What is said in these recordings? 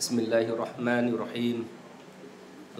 بسم الله الرحمن الرحيم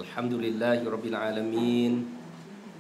الحمد لله رب العالمين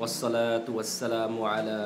والصلاة والسلام على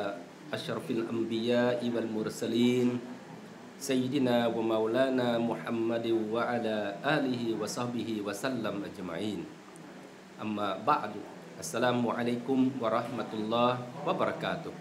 أشرف الأنبياء والمرسلين سيدنا ومولانا محمد وعلى آله وصحبه وسلم أجمعين أما بعد السلام عليكم ورحمة الله وبركاته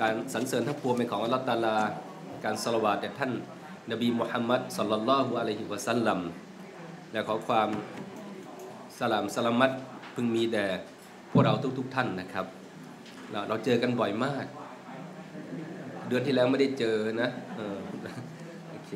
การสรรเสริญทั้งปวงเป็นของอัลลอฮฺตะอาลา การสละวาแด่ท่านนบีมุฮัมมัดสัลลัลลอฮุอะลัยฮิวะสัลลัมและขอความสลามสลามัดพึงมีแด่พวกเราทุกๆทท่านนะครับ เราเราเจอกันบ่อยมาก เดือนที่แล้วไม่ได้เจอนะเออโอเค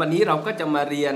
วันนี้เราก็จะมาเรียน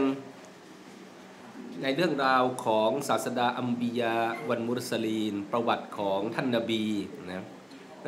ในเรื่องราวของศาสดาอัมบียาوالمرسلين ประวัติของท่านนาบีนะ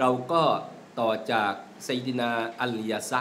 เราก็ ต่อจากไซดินาอัลยาซะ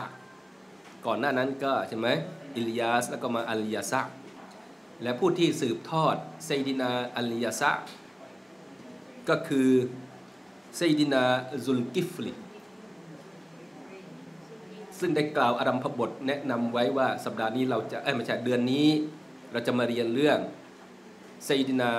ก่อนหน้านั้นก็ใช่ไหมอิลยาสแล้วก็มาอัลยาซะและผู้ที่สืบทอดไซดินาอัลยาซะก็คือไซดินาซุลกิฟลิซึ่งได้กล่าวอารัมพบทแนะนำไว้ว่าสัปดาห์นี้เราจะเอ้ไม่ใช่เดือนนี้ เราจะมาเรียนเรื่องไซดินา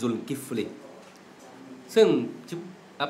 ซุลกิฟลิซึ่ง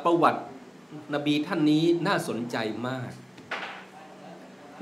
ประวัติ นบีท่านนี้น่าสนใจมาก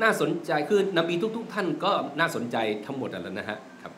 น่าสนใจคือนบีทุก ๆ ท่านก็น่าสนใจทั้งหมดแล้วนะฮะครับ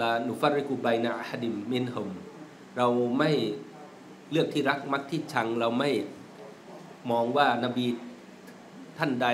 ลานุฟาริกุไบนาฮัดิมมินฮมเราไม่เลือกที่รักมักที่ชังเราไม่มองว่านบีท่านใด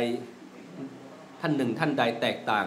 ท่านหนึ่งท่านใดแตกต่าง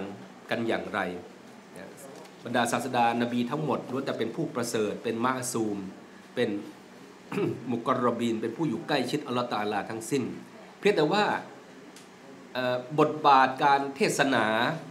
กันอย่างไร บรรดาศาสดานบีทั้งหมดล้วนแต่เป็นผู้ประเสริฐเป็นมาซูม เป็น มุกรบีนเป็นผู้อยู่ใกล้ชิดอัลลอฮฺตาลาทั้งสิ้น เพียงแต่ว่าบทบาทการเทศนา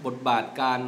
บทบาทการ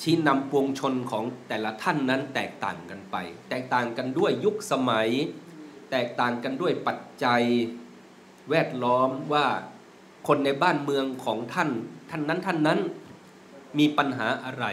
ชี้นำปวงชนของแต่ละท่านนั้นแตกต่างกันไป แตกต่างกันด้วยยุคสมัย แตกต่างกันด้วยปัจจัยแวดล้อมว่าคนในบ้านเมืองของท่านท่านนั้นท่านนั้นมีปัญหาอะไร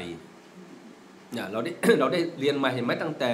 เนี่ยเราได้เราได้เรียนมาเห็นไหมตั้งแต่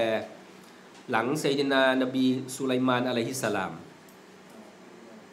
หลังไซดินานบีสุไลมานอะลัยฮิสสลาม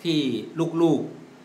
ที่ลูก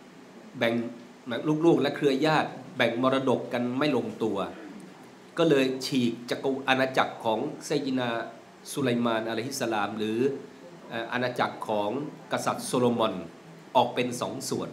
ๆแบ่งลูกๆและเครือญาติแบ่งมรดกกันไม่ลงตัว ก็เลยฉีกจักรอาณาจักรของไซดินาสุไลมานอะลัยฮิสสลาม หรืออาณาจักรของกษัตริย์โซโลมอนออกเป็นสองส่วน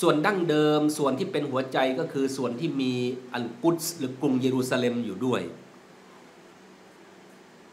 ส่วนดั้งเดิมส่วนที่เป็นหัวใจก็คือส่วนที่มีอัลกุตส์หรือกรุงเยรูซาเล็มอยู่ด้วย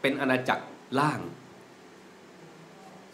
เป็นอาณาจักรล่าง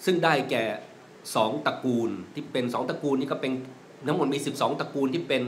ซึ่งได้แก่สองตระกูลที่เป็นสองตระกูลนี้ก็เป็นทั้งหมดมี 12 ตระกูลที่เป็น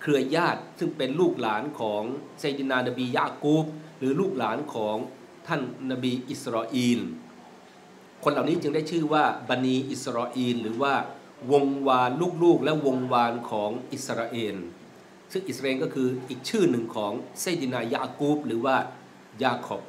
เครือญาติ ซึ่งเป็นลูกหลานของไซดินานบียากูบ หรือลูกหลานของท่านนบีอิสราเอลคนเหล่านี้จึงได้ชื่อว่าบันีอิสราเอลหรือว่าวงวานลูกๆ และวงวานของอิสราเอลซึ่งอิสราเอลก็คืออีกชื่อหนึ่งของไซดินายากูบ หรือว่ายาขอบ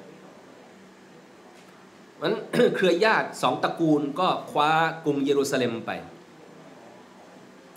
มันเครือญาติสองตระกูลก็คว้ากรุงเยรูซาเล็มไป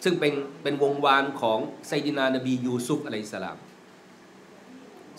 ซึ่งเป็นเป็นวงวานของไซดินานบียูซุฟอะลัยสลาม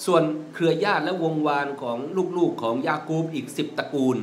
ส่วนเครือญาติและวงวานของลูกๆของยากูบอีกสิบตระกูล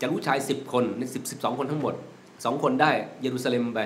จากลูกชายสิบคนในสิบสิบสองคนทั้งหมดสองคนได้เยรูซาเล็มไป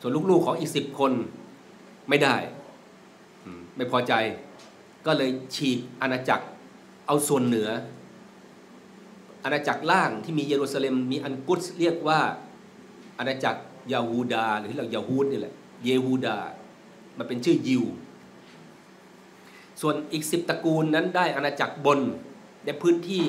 ส่วนลูกๆของอีกสิบคนไม่ได้ ไม่พอใจก็เลยฉีกอาณาจักรเอาส่วนเหนือ อาณาจักรล่างที่มีเยรูซาเล็มมีอันกุสเรียกว่าอาณาจักรยาฮูดา หรือเรายาฮูดนี่แหละเยฮูดา มันเป็นชื่อยิว ส่วนอีกสิบตระกูลนั้นได้อาณาจักรบนในพื้นที่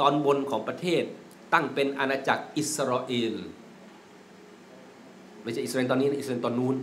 ตอนบนของประเทศตั้งเป็นอาณาจักรอิสราเอลไม่ใช่อิสราเอลตอนนี้อิสราเอลตอนนู้น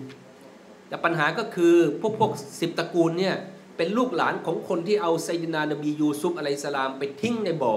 แต่ปัญหาก็คือพวกพวกสิบตระกูลเนี่ยเป็นลูกหลานของคนที่เอาไซดินา นบียูซุฟอะลัยสลามไปทิ้งในบ่อ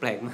แปลกไหม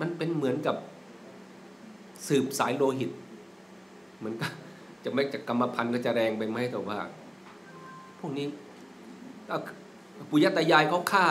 มันเป็นเหมือนกับสืบสายโลหิต เหมือนกับจะไม่จะกรรมพันธุ์ก็จะแรงไปไหมแต่ว่า พวกนี้ปุยตายายเขาฆ่า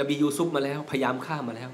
นบียูซุฟมาแล้ว พยายามฆ่ามาแล้ว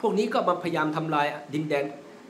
พวกนี้ก็มาพยายามทำลายดินแดน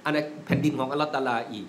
อาณาแผ่นดินของอัลลอฮฺตาลาอีก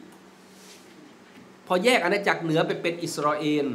พอแยกอาณาจักรเหนือไปเป็นอิสราเอล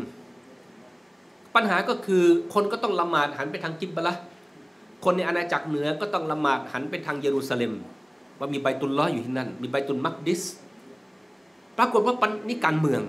ปัญหาก็คือคนก็ต้องละหมาดหันไปทางกิบบละ คนในอาณาจักรเหนือก็ต้องละหมาดหันไปทางเยรูซาเล็ม ว่ามีใบตุลล้ออยู่ที่นั่น มีใบตุลมักดิส ปรากฏว่านี่การเมือง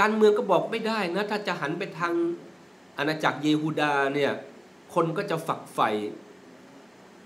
การเมืองก็บอกไม่ได้นะถ้าจะหันไปทางอาณาจักรเยฮูดาเนี่ยคนก็จะฝักใฝ่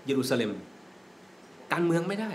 เยรูซาเล็ม การเมืองไม่ได้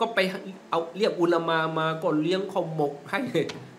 ก็ไปเอาเรียกอุลามามาก็เลี้ยงข้าวหมกให้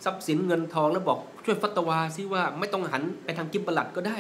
ทรัพย์สินเงินทองแล้วบอกช่วยฟัตวาซิว่าไม่ต้องหันไปทางกิบบัลัดก็ได้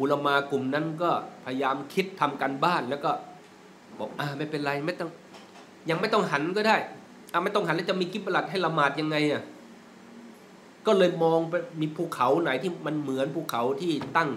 อุลมากลุ่มนั้นก็พยายามคิดทำการบ้านแล้วก็บอกอ่าไม่เป็นไรไม่ต้อง ยังไม่ต้องหันก็ได้อ่าไม่ต้องหันแล้วจะมีกิบลัดให้ละหมาดยังไงอะก็เลยมองไปมีภูเขาไหนที่มันเหมือนภูเขาที่ตั้ง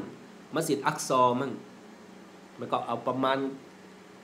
มัสยิดอักซอมั่งมันก็เอาประมาณ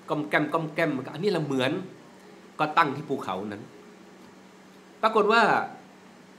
ก้มแก้มก้มแก้มอันนี้ละเหมือน ก็ตั้งที่ภูเขานั้น ปรากฏว่า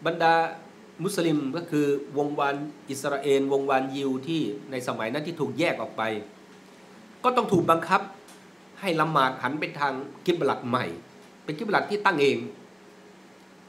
บรรดา มุสลิมก็คือวงวานอิสราเอลวงวานยิวที่ในสมัยนั้นที่ถูกแยกออกไป ก็ต้องถูกบังคับให้ละหมาดหันไปทางกิบลัดใหม่ เป็นกิบลัดที่ตั้งเอง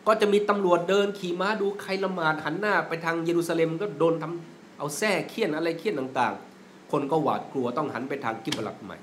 ก็จะมีตำรวจเดินขี่ม้าดูใครละหมาดหันหน้าไปทางเยรูซาเล็มก็โดนทำเอาแส้เคี่ยนอะไรเคี่ยนต่างๆ คนก็หวาดกลัวต้องหันไปทางกิบลัดใหม่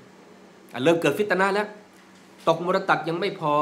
เริ่มเกิดฟิตนาแล้วตกมรตัดยังไม่พอ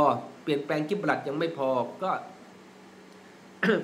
เปลี่ยนแปลงกิบลัดยังไม่พอก็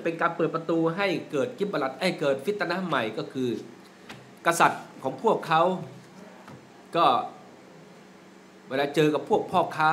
เป็นการเปิดประตูให้เกิดกิบลัดให้เกิดฟิตนะใหม่ก็คือ กษัตริย์ของพวกเขาก็เวลาเจอกับพวกพ่อค้า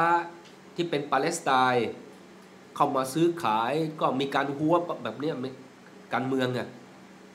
ที่เป็นปาเลสไตน์เข้ามาซื้อขายก็มีการหัวแบบนี้การเมืองไง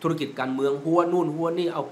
ธุรกิจการเมืองหัวนู่นหัวนี่เอา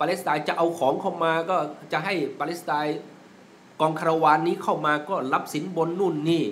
ปาเลสไตน์จะเอาของเข้ามาก็จะให้ปาเลสไตน์กองคาราวานนี้เข้ามาก็รับสินบนนู่นนี่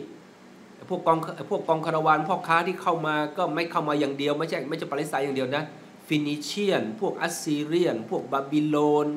พวกกองพวกกองคาราวานพ่อค้าที่เข้ามาก็ไม่เข้ามาอย่างเดียว ไม่ใช่ไม่ใช่ปาเลสไตน์อย่างเดียวนะฟินิเชียน พวกอัสซีเรียน พวกบาบิโลน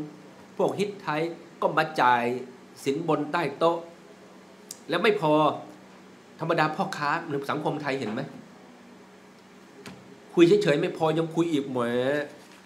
พวกฮิตไทก็มาจ่ายสินบนใต้โต๊ะ แล้วไม่พอธรรมดาพ่อค้าในสังคมไทยเห็นไหมคุยเฉยๆไม่พอยังคุยอีกเหมอ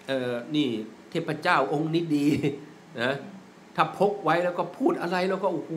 เออนี่เทพเจ้าองค์นี้ดีนะถ้าพกไว้แล้วก็พูดอะไรแล้วก็โอ้โห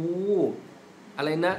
อะไรนะ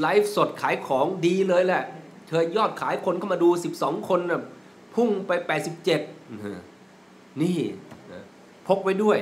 ไลฟ์สดขายของดีเลยแหละ เธอยอดขายคนเข้ามาดู 12 คนนะพุ่งไป 87 นี่พกไว้ด้วย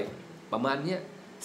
ประมาณนี้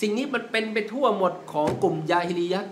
สิ่งนี้มันเป็นไปทั่วหมดของกลุ่มยาฮิลียัต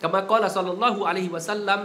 กามากอละสัลลัลลอฮุอะลัยฮิวะสัลลัม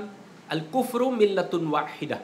อัลกุฟรุมิลละตุนวะฮิดะ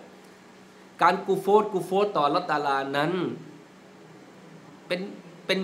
การกูโฟดกูโฟดต่อละตาลานั้นเป็นเป็น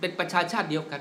เป็นประชาชาติเดียวกัน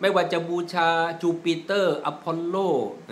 ไม่ว่าจะบูชาจูปิเตอร์อพอลโล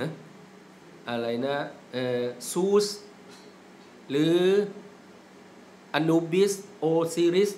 นะอะไรนะเออซูส หรืออนูบิสโอซิริส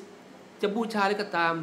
จะบูชาอะไรก็ตาม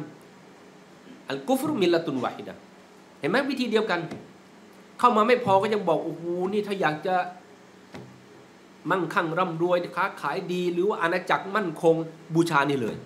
อัลกุฟรุมิลตุนวาฮิดะเห็นไหมวิธีเดียวกัน เข้ามาไม่พอก็ยังบอก โอ้โห นี่ถ้าอยากจะมั่งคั่งร่ำรวยค้าขายดี หรือว่าอาณาจักรมั่นคงบูชานี่เลย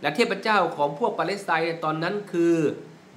และเทพเจ้าของพวกปาเลสไตน์ตอนนั้นคือ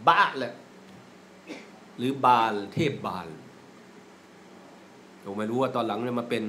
บาแหละหรือบาลเทพบาลผมไม่รู้ว่าตอนหลังเนี่ยมาเป็น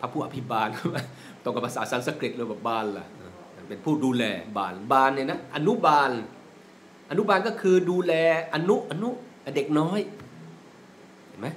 พระผู้อภิบาลตรงกับภาษาสันสกฤตเลยแบบบาลล่ะเป็นผู้ดูแลบาลบาลเนี่ยนะอนุบาล อนุบาลก็คือดูแลอนุอนุเด็กน้อยเห็นไหม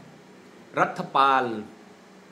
รัฐบาล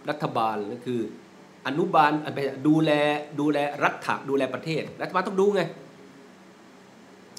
รัฐบาลก็คือ อนุบาลดูแลดูแลรัฐดูแลประเทศ รัฐบาลต้องดูไง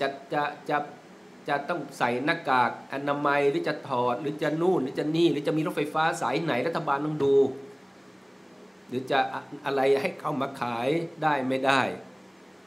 จะจะจะ จะต้องใส่หน้ากากอนามัยหรือจะถอดหรือจะนู่นหรือจะนี่หรือจะมีรถไฟฟ้าสายไหนรัฐบาลต้องดู หรือจะอะไรให้เข้ามาขายได้ไม่ได้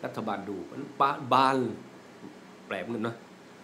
รัฐบาลดูมันปาบานแปลกเหมือนนะ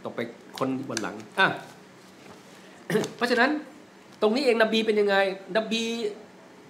ต้องไปคนวันหลังอะเพราะฉะนั้นตรงนี้เองนบีเป็นยังไง นบี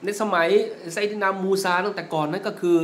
ในสมัยไซดินามูซาตั้งแต่ก่อนนั้นก็คือ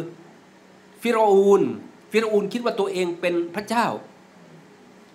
ฟิโรอูนฟิโรอูนคิดว่าตัวเองเป็นพระเจ้า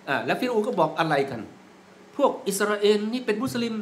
อ่าแล้วฟิรูก็บอกอะไรกัน พวกอิสราเอลนี่เป็นมุสลิม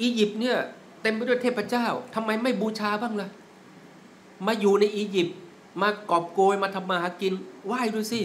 อียิปต์เนี่ยเต็มไปด้วยเทพเจ้าทำไมไม่บูชาบ้างล่ะ มาอยู่ในอียิปต์มากอบโกยมาทำมาหากินไหว้ดูสิ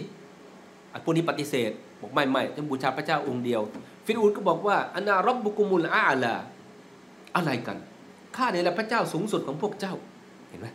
พวกนี้ปฏิเสธ บอกไม่ไม่จะบูชาพระเจ้าองค์เดียว ฟิรูก็บอกว่าอนารบบุกุมุลอาลาอะไรกันข้าเนี่ยแหละพระเจ้าสูงสุดของพวกเจ้าเห็นไหม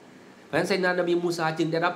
เพราะฉะนั้นไซนานบีมูซาจึงได้รับ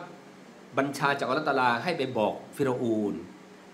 บัญชาจากอัลตลาให้ไปบอกฟิรูน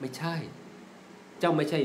ไม่ใช่ เจ้าไม่ใช่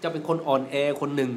เจ้าเป็นคนอ่อนแอคนหนึ่ง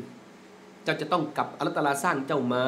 เจ้าจะต้องกลับอรัตลาสร้างเจ้ามา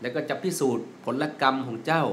แล้วก็จะพิสูจน์ผลกรรมของเจ้า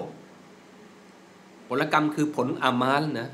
ผลกรรมคือผลอามาลนะ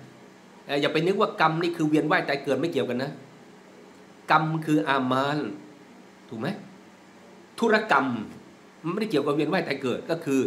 เอ่ออย่าไปนึกว่ากรรมนี่คือเวียนว่ายตายเกิดไม่เกี่ยวกันนะ กรรมคืออามานถูกไหมธุรกรรมมันไม่ได้เกี่ยวกับเวียนว่ายตายเกิดก็คือ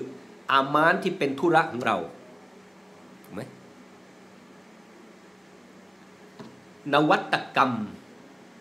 อามานที่เป็นธุระของเราถูกไหม นวัตกรรม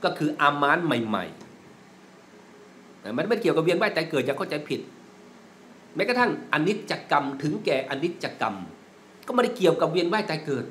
ก็คืออามานใหม่ๆมันไม่เกี่ยวกับเวียนว่ายตายเกิดอย่าเข้าใจผิด แม้กระทั่งอนิจจกรรมถึงแก่อนิจจกรรม ก็ไม่ได้เกี่ยวกับเวียนว่ายตายเกิด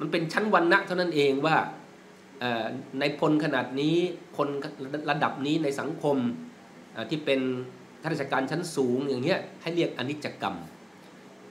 มันเป็นชั้นวันณะเท่านั้นเองว่าในพลขนาดนี้คนระดับนี้ในสังคมที่เป็นข้าราชการชั้นสูงอย่างเงี้ยให้เรียกอนิจจกรรม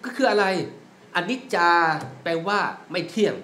ก็คืออะไรอนิจจาแปลว่าไม่เที่ยง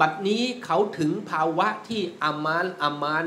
บัดนี้เขาถึงภาวะที่อามานอามาน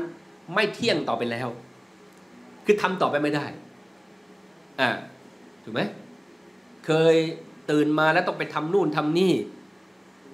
ไม่เที่ยงต่อไปแล้ว คือทำต่อไปไม่ได้อ่าถูกไหมเคยตื่นมาแล้วต้องไปทำนู่นทำนี่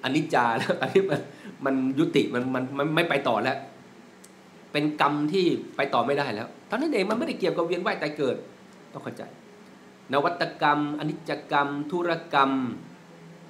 อนิจจาแล้วอันนี้มันมันยุติมันมันมันไม่ไปต่อแล้ว เป็นกรรมที่ไปต่อไม่ได้แล้วตอนนั้นเองมันไม่ได้เกี่ยวกับเวียนว่ายตายเกิด ต้องเข้าใจ นวัตกรรมอนิจจกรรม ธุรกรรม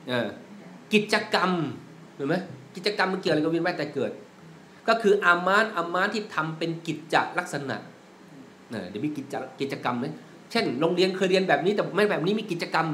เออกิจกรรมเห็นไหม กิจกรรมมันเกี่ยวอะไรกับวียนว่ายตายเกิด ก็คืออามานอามานที่ทำเป็นกิจจลักษณะเดี๋ยวมีกิจกิจกรรมไหมเช่น โรงเรียนเคยเรียนแบบนี้แต่ไม่แบบนี้มีกิจกรรม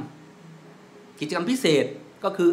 กิจกรรมพิเศษก็คือ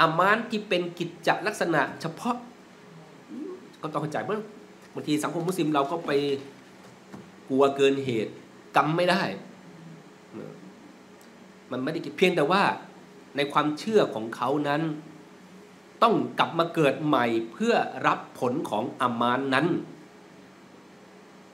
อามานที่เป็นกิจจลักษณะ เฉพาะ ก็ต้องเข้าใจว่าบางทีสังคมมุสลิมเราก็ไปกลัวเกินเหตุกรรมไม่ได้ มันไม่ได้เพียงแต่ว่าในความเชื่อของเขานั้น ต้องกลับมาเกิดใหม่เพื่อรับผลของอามานนั้น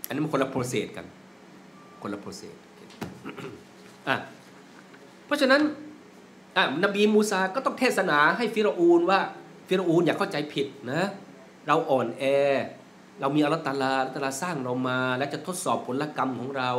อันนี้มันคนละโปรเซสกัน คนละโปรเซสอะเพราะฉะนั้นอะนบีมูซาก็ต้องเทศนาให้ฟิรอูนว่าฟิรอูนอย่าเข้าใจผิดนะ เราอ่อนแอ เรามีอัลตาลาอัลตาลาสร้างเรามา และจะทดสอบผลกรรมของเรา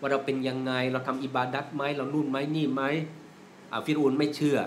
ว่าเราเป็นยังไงเราทำอิบาดัตไหมเรานู่นไหมนี่ไหมอะฟิรอูนไม่เชื่อ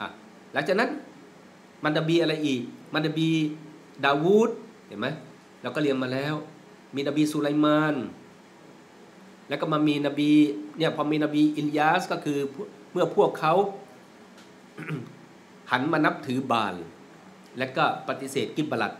อะหลังจากนั้น มันนบีอะไรอีก มันนบีดาวูดเห็นไหมเราก็เรียนมาแล้ว มีนบีสุไลมาน แล้วก็มามีนบีเนี่ยพอมีนบีอิลยาสก็คือเมื่อพวกเขาหันมานับถือบาล และก็ปฏิเสธกิบบลัด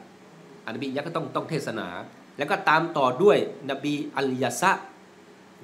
อันนบียักษ์ก็ต้องต้องเทศนา แล้วก็ตามต่อด้วยนบีอัลยาซะ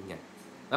เนี่ย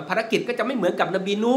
ภารกิจก็จะไม่เหมือนกับนบีนู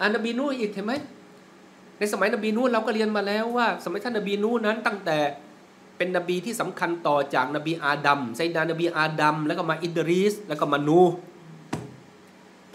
อ่านบีนูอีกเห็นไหม ในสมัยนบีนูเราก็เรียนมาแล้วว่า สมัยท่านนบีนูนั้นตั้งแต่เป็นนบีที่สำคัญต่อจากนบีอาดัมไซดานบีอาดัมแล้วก็มาอิดริสแล้วก็มานู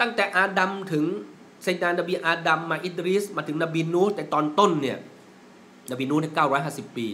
ตั้งแต่อาดัมถึงไซดานบีอาดัมมาอิดริสมาถึงนบีนูแต่ตอนต้นเนี่ยนบีนูเนี่ยเก้าร้อยห้าสิบปี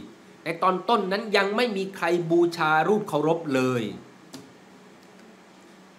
ในตอนต้นนั้นยังไม่มีใครบูชารูปเคารพเลย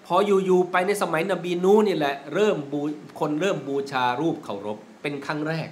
พออยู่ๆไปในสมัยนบีนูนี่แหละเริ่มบูคนเริ่มบูชารูปเคารพเป็นครั้งแรก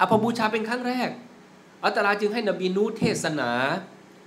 อะพอบูชาเป็นครั้งแรก อัลตลาจึงให้นบีนูเทศนา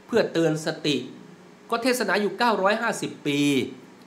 เพื่อเตือนสติ ก็เทศนาอยู่ 950 ปี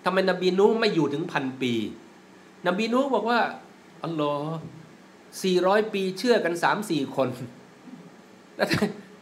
ทำไมนบีนูไม่อยู่ถึงพันปี นบีนูบอกว่าอัลลอฮ์400ปีเชื่อกัน3-4คนแล้ว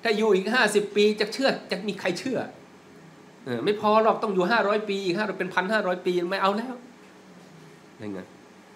ถ้าอยู่อีก50ปีจะเชื่อจะมีใครเชื่อเออไม่พอหรอกต้องอยู่500ปีอีกห้าเป็นพันห้าร้อยปีไม่เอาแล้วยังไง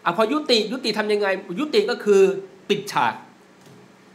อะพอยุติยุติทำยังไง ยุติก็คือปิดฉาก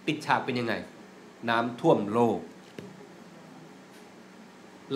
ปิดฉากเป็นยังไง น้ำท่วมโลก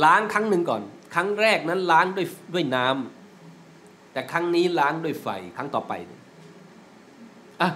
ล้างครั้งหนึ่งก่อน ครั้งแรกนั้นล้างด้วยด้วยน้ำแต่ครั้งนี้ล้างด้วยไฟครั้งต่อไปอะ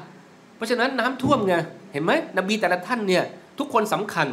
เพราะฉะนั้นน้ำท่วมไงเห็นไหมนบีแต่ละท่านเนี่ยทุกคนสำคัญ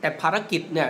แต่ภารกิจเนี่ย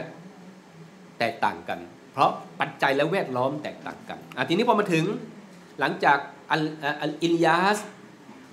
แตกต่างกัน เพราะปัจจัยและแวดล้อมแตกต่างกันอะทีนี้พอมาถึงหลังจากอัลอิลยาส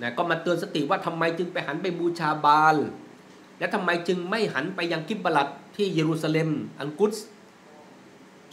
นะก็มาเตือนสติว่าทำไมจึงไปหันไปบูชาบาล และทำไมจึงไม่หันไปยังกิบบลัดที่เยรูซาเล็มอังกุส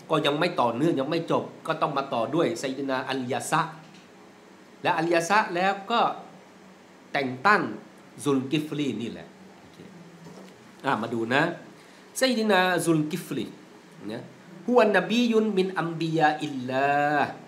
ก็ยังไม่ต่อเนื่องยังไม่จบก็ต้องมาต่อด้วยไซดินาอัลยาซะและอัลยาซะแล้วก็แต่งตั้งซุลกิฟลีนี่แหละอ่ามาดูนะไซดินาซุลกิฟลีนะฮุวนนบียุนมินอัมบียาอิลลา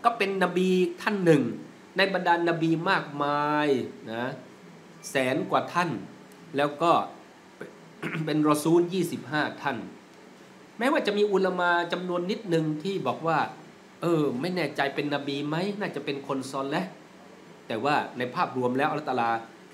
ก็เป็นนบีท่านหนึ่ง ในบรรดานนบีมากมายนะแสนกว่าท่าน แล้วก็เป็นรอซูล 25 ท่าน แม้ว่าจะมีอุลามาจำนวนนิดหนึ่งที่บอกว่า เออ ไม่แน่ใจเป็นนบีไหมน่าจะเป็นคนซอนแล้วแต่ว่าในภาพรวมแล้วอัลตลา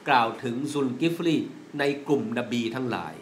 กล่าวถึงซุลกิฟลีในกลุ่มนบีทั้งหลาย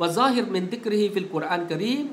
วะซาฮิรมินติกริฮิฟิลกุรอานกรีม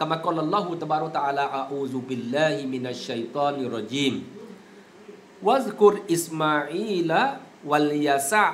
กามากอลลอฮุตบารุตะอาลาอาอูซุบิลลาฮิมินัชชัยฏอนิรรจีม วะซกุรอิสมาอีลวัลยาซะ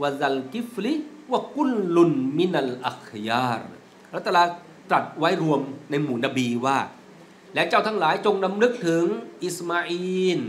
วะซัลกิฟลีวะกุลลุนมินัลอัคยารอัตลาตรัสไว้รวมในหมู่นบีว่า และเจ้าทั้งหลายจงรำลึกถึงอิสมาอีน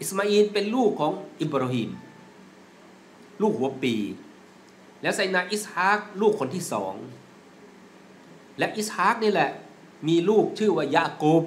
อิสมาอีนเป็นลูกของอิบราฮิมลูกหัวปี และซัยยิดินาอิสฮากลูกคนที่สอง และอิสฮากนี่แหละ มีลูกชื่อว่ายะโกบ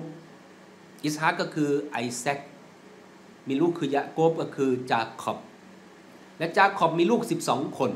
อิสฮากก็คือไอแซค มีลูกคือยะโกบก็คือจาคอบ และจาคอบมีลูก 12 คน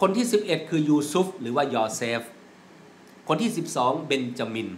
คนที่ 11 คือยูซุฟหรือว่ายอเซฟ คนที่ 12 เบนจามิน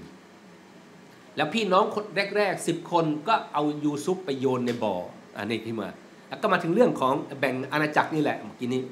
แล้วพี่น้องคนแรกๆ 10 คนก็เอายูซุฟไปโยนในบ่ออันนี้ที่มา แล้วก็มาถึงเรื่องของแบ่งอาณาจักรนี่แหละเมื่อกี้นี้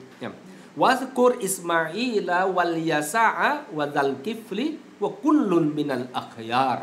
واذكر إسماعيل واليسع وذا الكفل وكل من الأخيار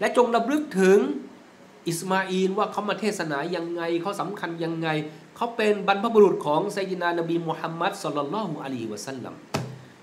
และจงระลึกถึง อิสมาอีนว่าเขามาเทศนายังไงเขาสำคัญยังไง เขาเป็นบรรพบุรุษของไซยินานบีมุฮัมมัดสุลลัลลอฮุอะลัยฮิวะสัลลัม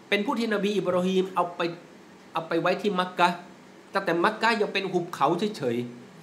เป็นผู้ที่นบีอิบราฮิมเอาไปเอาไปไว้ที่มักกะตั้งแต่มักกะยังเป็นหุบเขาเฉย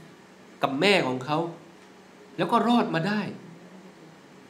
ๆกับแม่ของเขา แล้วก็รอดมาได้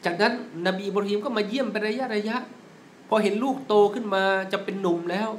จากนั้นนบีอิบราฮิมก็มาเยี่ยมเป็นระยะระยะพอเห็นลูกโตขึ้นมาจะเป็นหนุ่มแล้ว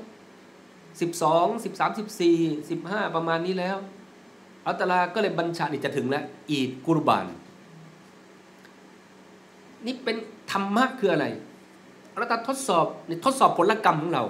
สิบสองสิบสามสิบสี่สิบห้าประมาณนี้แล้ว อัลตลาก็เลยบัญชานี่จะถึงแล้วอีดกุรบาน นี่เป็นธรรมะคืออะไรเราจะทดสอบทดสอบผลกรรมของเรา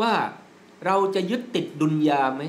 ว่าเราจะยึดติดดุนยาไหม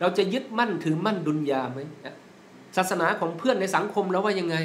เราจะยึดมั่นถือมั่นดุนยาไหมศาสนาของเพื่อนในสังคมเราว่ายังไง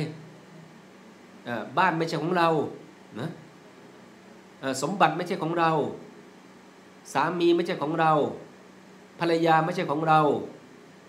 บ้านไม่ใช่ของเรานะสมบัติไม่ใช่ของเรา สามีไม่ใช่ของเรา ภรรยาไม่ใช่ของเรา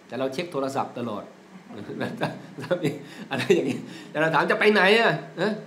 แต่เราเช็คโทรศัพท์ตลอดอะไรอย่างนี้แต่เราถามจะไปไหนอะ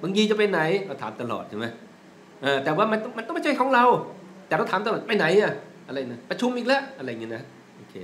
บางทีจะไปไหนเราถามตลอดใช่ไหมแต่ว่ามันมันต้องไม่ใช่ของเรา แต่เราถามตลอดไปไหนอะอะไรนะประชุมอีกแล้วอะไรอย่างนี้นะโอเค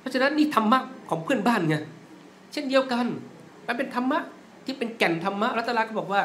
เพราะฉะนั้นนี่ธรรมะของเพื่อนบ้านไงเช่นเดียวกันมันเป็นธรรมะที่เป็นแก่นธรรมะรัตลาก็บอกว่า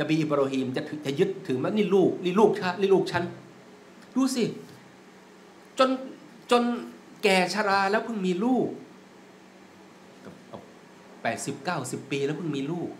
นบีอิบรอฮีมจะจะยึดถือมันนี่ลูกนี่ลูกฉันนี่ลูกฉันดูสิจนจน แก่ชราแล้วเพิ่งมีลูกแปดสิบเก้าสิบปีแล้วเพิ่งมีลูก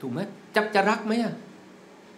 ถูกไหมจะจะรักไหมอะ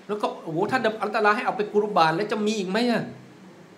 แล้วก็โอ้โหท่านอัลตลาให้เอาไปกุรบานแล้วจะมีอีกไหมอะ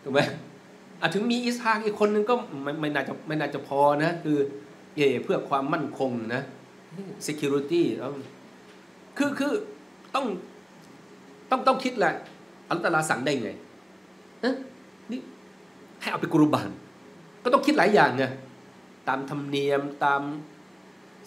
ถูกไหมอาถึงมีอิสฮากอีกคนนึงก็ไม่ไม่น่าจะไม่น่าจะพอนะ คือเย่เพื่อความมั่นคงนะ security คือคือต้องต้องต้องคิดแหละอัลตลาสั่งได้ไงนี่ให้เอาไปกุรุบาน ก็ต้องคิดหลายอย่างไงตามธรรมเนียมตาม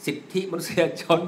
สิทธิมนุษยชน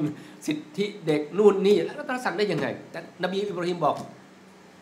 สิทธิเด็กนู่นนี่แล้วตาสั่งได้ยังไง แต่นบีอิบราฮิมบอก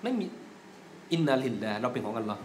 ไม่มีอินนาลินแลเราเป็นของอัลลอฮ์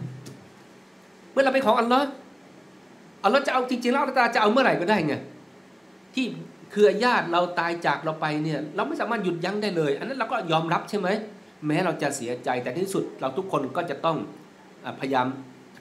เมื่อเราเป็นของอัลลอฮ์อัลลอฮ์จะเอาจริงๆแล้วอัลลอฮ์จะเอาเมื่อไหร่ก็ได้ไงที่คือญาติเราตายจากเราไปเนี่ยเราไม่สามารถหยุดยั้งได้เลย อันนั้นเราก็ยอมรับใช่ไหมแม้เราจะเสียใจแต่ที่สุดเราทุกคนก็จะต้องพยายาม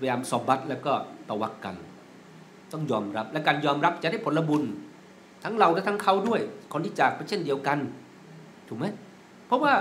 พยายามสอบบัตแล้วก็ ตวักกัน ต้องยอมรับและการยอมรับจะได้ผลบุญ ทั้งเราและทั้งเขาด้วย คนที่จากไปเช่นเดียวกัน ถูกไหมเพราะว่า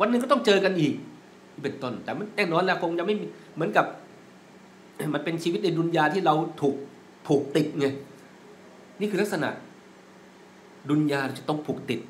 วันหนึ่งก็ต้องเจอกันอีกเป็นต้น แต่มันแน่นอนแล้วคงจะไม่เหมือนกับ มันเป็นชีวิตในดุนยาที่เราถูกผูกติดไงนี่คือลักษณะ ดุนยาจะต้องผูกติด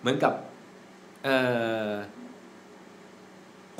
เหมือนกับ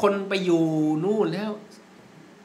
คนไปอยู่นู่นแล้ว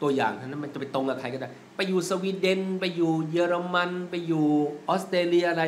ตัวอย่างนั้นมันจะไปตรงกับใครก็ได้ ไปอยู่สวีเดน ไปอยู่เยอรมัน ไปอยู่ออสเตรเลียอะไร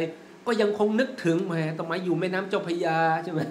ก็ยังคงนึกถึงแหมตอนมาอยู่แม่น้ำเจ้าพยาใช่ไหม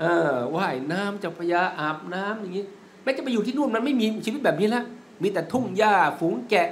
เออว่ายน้ำเจ้าพยาอาบน้ำอย่างนี้แม้จะไปอยู่ที่นู่นมันไม่มีชีวิตแบบนี้แล้วมีแต่ทุ่งหญ้าฝูงแกะ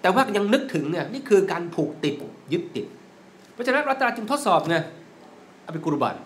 แต่ว่ายังนึกถึงเนี่ยนี่คือการผูกติดยึดติดราะฉะนั้นราตราจึงทดสอบไงเอาไปกุรบัน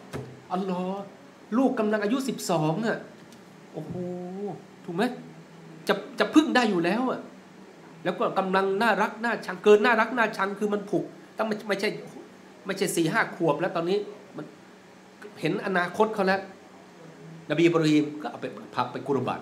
อัลลอฮ์ลูกกำลังอายุสิบสองอะโอ้โห ถูกไหม จะจะพึ่งได้อยู่แล้วอะแล้วก็กำลังน่ารักน่าชังเกินน่ารักน่าชังคือมันผูกต้องไม่ไม่ใช่ไม่ใช่สี่ห้าขวบแล้วตอนนี้มันเห็นอนาคตเขาแล้ว นบีบรฮีมก็เอาไปพักไปกุรบัน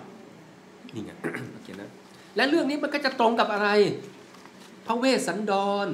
นี่ไงโอเคนะและเรื่องนี้มันก็จะตรงกับอะไร พระเวสสันดร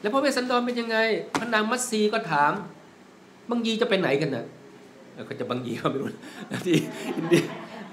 แล้วพระเวสสันดรเป็นยังไงพระนางมัตสีก็ถาม บางยีจะไปไหนกันนะเขาจะบางยีเขาไม่รู้ที่อินเดีย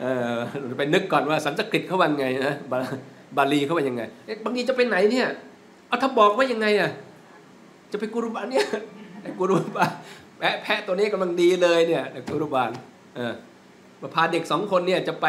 เออไปนึกก่อนว่าสันสกฤตเขาว่าไงนะบาลีเขาว่ายังไงบังยีจะไปไหนเนี่ยเอาถ้าบอกว่ายังไงอะจะไปกุรุบาลเนี่ยกุรุบาลแพะแพะตัวนี้กำลังดีเลยเนี่ยกุรุบาลเออมาพาเด็กสองคนเนี่ยจะไป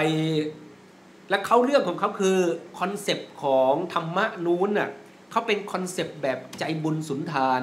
และเขาเรื่องของเขาคือ concept ของธรรมะนู้นน่ะเขาเป็น concept แบบใจบุญสุนทาน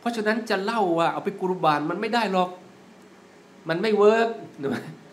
เพราะฉะนั้นจะเล่าว่าเอาไปกุรุบาลมันไม่ได้หรอก มันไม่ work ถูกไหมเ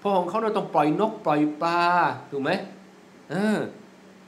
พราะของเขาเราต้องปล่อยนกปล่อยปลาถูกไหมเออ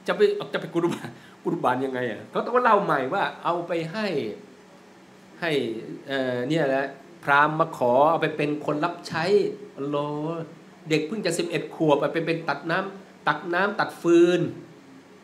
จะไปจะไปกุรุบาลกุรุบาลยังไงอะเขาต้องเล่าใหม่ว่า เอาไปให้ให้เออเนี่ยแหละพราหมณ์มาขอเอาไปเป็นคนรับใช้โลเด็กเพิ่งจะสิบเอ็ดขวบไปเป็นตัดน้ำตักน้ำตัดฟืน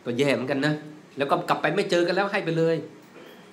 ก็แย่เหมือนกันนะแล้วก็กลับไปไม่เจอกันแล้วให้ไปเลย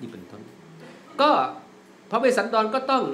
นี่เป็นต้นก็พระเวสสันดรก็ต้อง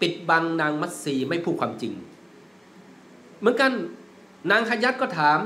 ปิดบังนางมัตสีไม่พูดความจริง เหมือนกันนางขยัตก็ถาม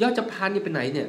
ยอดจะพานนี่ไปไหนเนี่ย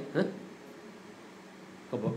ก็บอก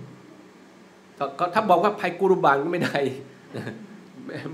ก็ถ้าบอกว่าภัยกุรุบาลก็ไม่ได้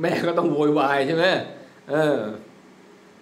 แม่ก็ต้องโวยวายใช่ไหมเออ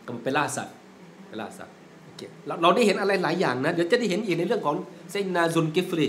ก็ไปล่าสัตว์ไปล่าสัตว์เราได้เห็นอะไรหลายอย่างนะ เดี๋ยวจะได้เห็นอีกในเรื่องของเซนนาซุนกิฟรี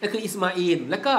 นั่นคืออิสมาอินแล้วก็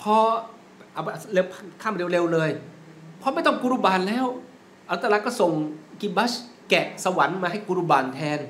พอเอาเร็วข้ามเร็วๆเลยพอไม่ต้องกุรุบาลแล้ว อัลลอฮ์ตะอาลาก็ส่งกิบัชแกะสวรรค์มาให้กุรุบาลแทน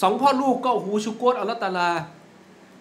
สองพ่อลูกก็หูชุโกรอัลลอฮ์ตะอาลา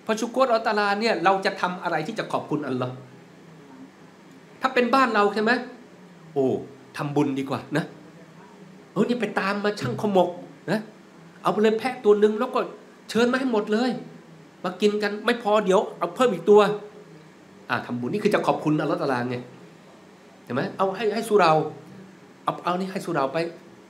พอชุโกรอัลลอฮ์ตะอาลาเนี่ยเราจะทำอะไรที่จะขอบคุณอัลลอฮ์ถ้าเป็นบ้านเราใช่ไหมโอ้ทำบุญดีกว่านะเออนี่ไปตามมาช่างขมกนะเอาไปเลยแพะตัวหนึ่งแล้วก็เชิญมาให้หมดเลย มากินกันไม่พอเดี๋ยว เอาเพิ่มอีกตัว อ่าทำบุญนี่คือจะขอบคุณอัลลอฮฺตาลาไงเห็นไหมเอาให้ให้สุเรา เอาเอานี่ให้สุราไป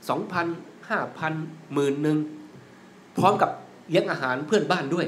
สองพันห้าพันหมื่นหนึ่งพร้อมกับเลี้ยงอาหารเพื่อนบ้านด้วย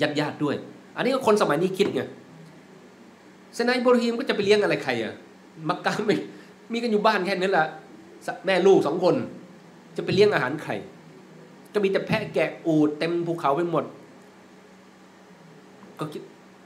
ญาติญาติด้วย อันนี้ก็คนสมัยนี้คิดไงเซนายบรฮีมก็จะไปเลี้ยงอะไรใครอะมักกะไม่มีกันอยู่บ้านแค่นี้แหละแม่ลูกสองคน จะไปเลี้ยงอาหารใครก็มีแต่แพะแกะอูดเต็มภูเขาไปหมด ก็คิด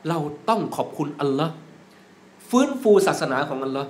เราต้องขอบคุณอัลลอฮ์ฟื้นฟูศาสนาของอัลลอฮ์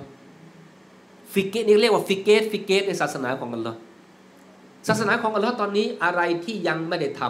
ฟิกเกตนี่เรียกว่าฟิกเกตฟิกเกตในศาสนาของอัลลอฮ์ศาสนาของอัลลอฮ์ตอนนี้อะไรที่ยังไม่ได้ท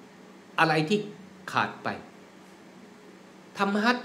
ำอะไรที่ขาดไปทำฮัจ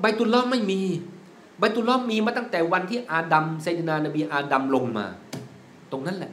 ใบตุลลอไม่มีใบตุลลอมีมาตั้งแต่วันที่อาดัมไซดนานบีอาดัมลงมา ตรงนั้นแหละ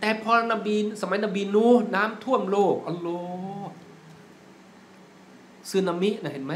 แต่พอนบีสมัยนบีนูน้ำท่วมโลกอัลลอฮ์ซึนามินะเห็นไหม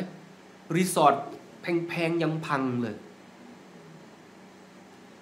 รีสอร์ทแพงๆยังพังเลย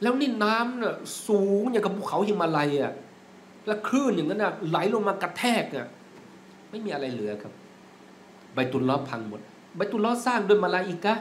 แล้วนี่น้ำเนี่ยสูงอย่างกับภูเขาหิมาลัยอะแล้วคลื่นอย่างนั้นอะไหลลงมากระแทกอะไม่มีอะไรเหลือครับ ใบตุลล้อพังหมด ใบตุลล้อสร้างด้วยมาลาอิกะ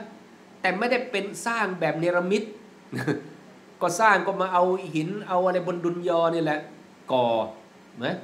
แต่ไม่ได้เป็นสร้างแบบเนรมิต ก็สร้างก็มาเอาหินเอาอะไรบนดุนยอนี่แหละ ก่อนะ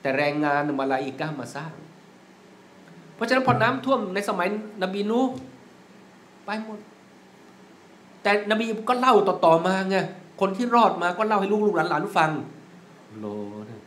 แต่แรงงานมาลาอิกะมาสร้าง เพราะฉะนั้นพอน้ำท่วมในสมัยนบีนู ไปหมด แต่นบีก็เล่าต่อๆมาไงคนที่รอดมาก็เล่าให้ลูกๆหลานๆฟังโลนะ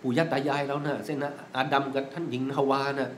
ปู่ย่าตายายแล้วนะเส้นนะอาดัมกับท่านหญิงฮาวานะ่ะ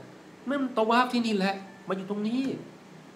มันตะวาฟที่นี่แหละ มาอยู่ตรงนี้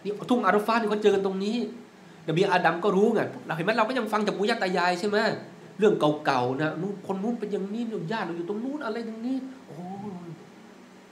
นี่ทุ่งอาราฟานี่เขาเจอกันตรงนี้นบีอาดัมก็รู้ไงเราเห็นไหมเราก็ยังฟังจากปู่ย่าตายายใช่ไหมเรื่องเก่าๆนะนู้นคนนู้นเป็นอย่างนี้ญาติเราอยู่ตรงนู้นอะไรตรงนี้ โอ้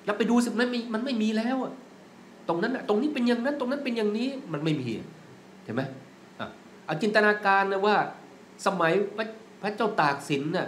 เราไปดูสิมันไม่มันไม่มีแล้วอะตรงนั้นอะตรงนี้เป็นอย่างนั้น ตรงนั้นเป็นอย่างนี้มันไม่มี ห็นไหมอะเอาจินตนาการนะว่าสมัยพระเจ้าตากสินน่ะ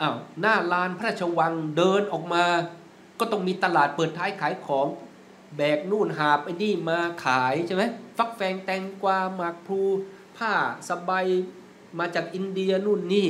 อ้าวหน้าลานพระราชวังเดินออกมา ก็ต้องมีตลาดเปิดท้ายขายของ แบกนู่นหาบไอ้นี่มาขายใช่ไหมฟักแฟงแตงกวาหมากพลูผ้าสบายมาจากอินเดียนู่นนี่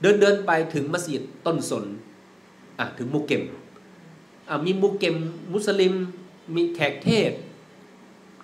เดินเดินไปถึงมัสยิดต้นสนอะถึงมุกเกมอะมีมุกเกมมุสลิมมีแขกเทศ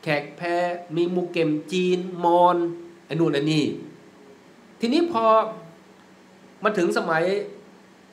แขกแพรมีมุกเกมจีนมอนไอ้นู่นไอ้นี่ ทีนี้พอมาถึงสมัย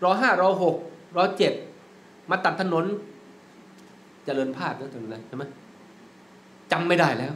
รอห้ารอหกรอเจ็ดมาตัดถนนจริญพาดนะถนนอะไรใช่ไหมจำไม่ได้แล้ว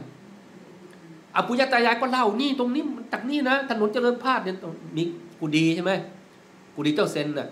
อาปุยตายายก็เล่านี่ตรงนี้จากนี่นะถนนเจริญพาดเนี่ยมีกูดีใช่ไหมกูดีเจ้าเซนน่ะ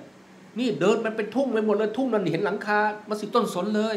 นี่เดินมันเป็นทุ่งไปหมดเลยทุ่งนั้นเห็นหลังคามัสยิดต้นสนเลย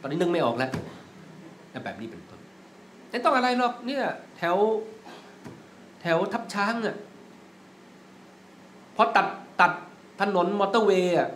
ตอนนี้นึกไม่ออกแล้วแบบนี้เป็น ไม่ต้องอะไรหรอกเนี่ย แถวแถวทับช้างอะพอตัดตัดถนนมอเตอร์เวย์อะ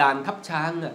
ด่านทับช้างอะ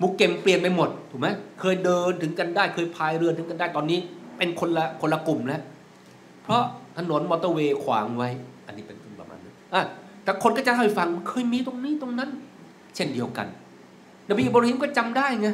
มุกเกมเปลี่ยนไปหมดถูกไหมเคยเดินถึงกันได้ เคยพายเรือถึงกันได้ตอนนี้ เป็นคนละคนละกลุ่มแล้วเพราะถนนมอเตอร์เวย์ขวางไว้ อันนี้เป็นประมาณนั้นอะแต่คนก็จะให้ฟังเคยมีตรงนี้ตรงนั้น เช่นเดียวกันนบีอิบราฮิมก็จำได้ไง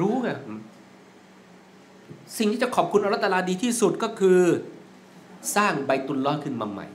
รู้ไง สิ่งที่จะขอบคุณอัลลอฮฺตาลาดีที่สุดก็คือ สร้างใบตุลล้อขึ้นมาใหม่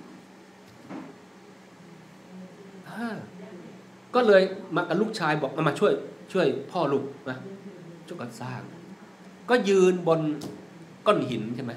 ก็เลยมากับลูกชายบอกมามาช่วย ช่วยพ่อลูกนะช่วยกันสร้าง ก็ยืนบนก้อนหินใช่ไหม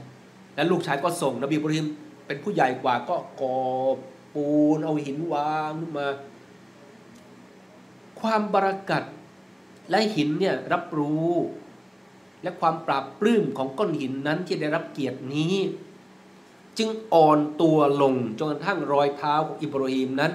แล้วลูกชายก็ส่งนบีบราฮิมเป็นผู้ใหญ่กว่าก็ก่อปูนเอาหินวางขึ้นมา ความบรากัดและหินเนี่ยรับรู้ และความปราบปลื้มของก้อนหินนั้นที่ได้รับเกียรตินี้ จึงอ่อนตัวลงจนกระทั่งรอยเท้าของอิบราฮิมนั้น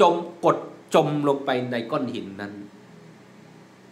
จมกดจมลงไปในก้อนหินนั้น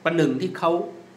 ประหนึ่งที่เขา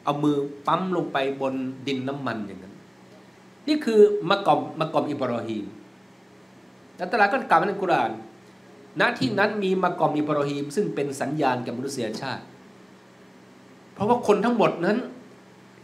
เอามือปั๊มลงไปบนดินน้ำมันอย่างนั้น นี่คือมะกอมมะกอมอิบราฮิมอัตลาก็กล่าวในกุรานณที่นั้นมีมากอมอิบราฮิมซึ่งเป็นสัญญาณกับมนุษยชาติ เพราะว่าคนทั้งหมดนั้น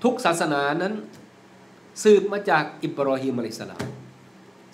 ทุกศาสนานั้นสืบมาจากอิบราฮิมอะลัยสลาม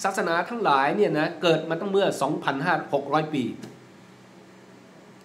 ศาสนาทั้งหลายเนี่ยนะเกิดมาตั้งเมื่อ2,500 ปี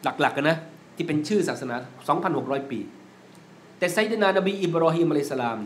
หลักๆกันนะ ที่เป็นชื่อศาสนา 2,600 ปี แต่ไซดนานบีอิบราฮิมอะลัยสลาม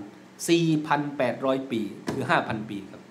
4,800 ปีคือ 5,000 ปีครับ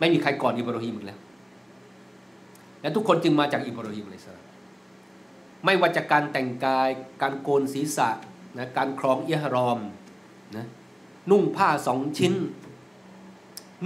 ไม่มีใครก่อนอิบราฮิมอีกแล้ว และทุกคนจึงมาจากอิบราฮิมเลยสลามไม่ว่าจากการแต่งกายการโกนศีรษะ นะการครองเอียฮรอมนะนุ่งผ้าสองชิ้น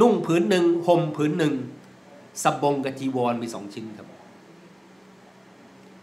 นุ่งผืนหนึ่งห่มผืนหนึ่งสบงกับจีวรมีสองชิ้นครับ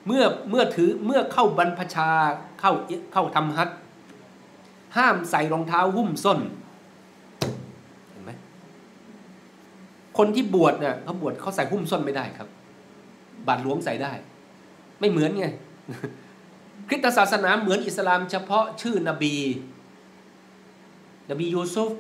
เมื่อเมื่อถือเมื่อเข้าบรรพชาเข้าเข้าทำฮัทห้ามใส่รองเท้าหุ้มส้นคนที่บวชเนี่ยเขาบวชเขาใส่หุ้มส้นไม่ได้ครับ บาทหลวงใส่ได้ ไม่เหมือนไง คริสตศาสนาเหมือนอิสลามเฉพาะชื่อนบี นบียูซุฟ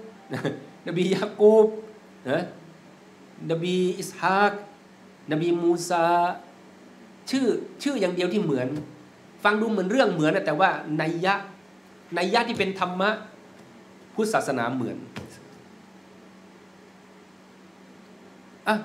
นบียากูบนะนบีอิสฮากนบีมูซา ชื่อชื่ออย่างเดียวที่เหมือน ฟังดูเหมือนเรื่องเหมือนแต่ว่านัยยะนัยยะที่เป็นธรรมะพุทธศาสนาเหมือนอะ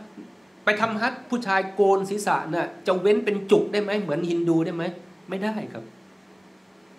ไปทำฮัทผู้ชายโกนศีรษะนะ่ะจะเว้นเป็นจุกได้ไหมเหมือนฮินดูได้ไหมไม่ได้ครับ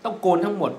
ต้องโกนทั้งหมด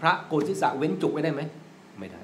พระโกนศีรษะเว้นจุกไว้ได้ไหมไม่ได้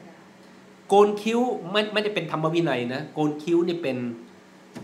โกนคิ้วไม่ไม่ได้เป็นธรรมวินัยนะ โกนคิ้วนี่เป็น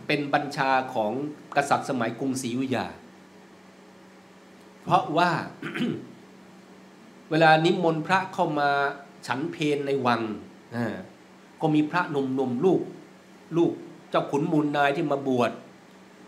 เป็นบัญชาของกษัตริย์สมัยกรุงศรีอยุธยา เพราะว่าเวลานิมนต์พระเข้ามาฉันเพนในวังก็มีพระหนุ่มๆลูก ลูกเจ้าขุนมูลนายที่มาบวช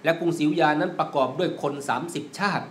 และกรุงศรีวิยานั้นประกอบด้วยคนสามสิบชาติ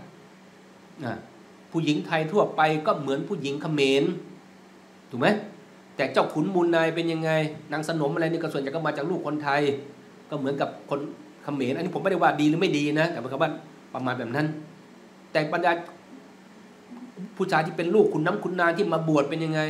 ผู้หญิงไทยทั่วไปก็เหมือนผู้หญิงเขมรถูกไหมแต่เจ้าขุนมูลนายเป็นยังไง นางสนมอะไรนี่ก็ส่วนใหญ่ก็มาจากลูกคนไทย ก็เหมือนกับคนเขมรอันนี้ผมไม่ได้ว่าดีหรือไม่ดีนะแต่เป็นคำว่าประมาณแบบนั้น แต่บรรดาผู้ชายที่เป็นลูกคุณน้ำคุณนาที่มาบวชเป็นยังไง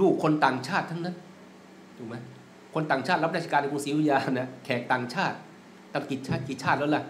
ลูกคนต่างชาติทั้งนั้นถูกไหมคนต่างชาติรับราชการในกรุงศรีอยุธยานี่ยแขกต่างชาติตั้งกี่ชาติกี่ชาติแล้วล่ะ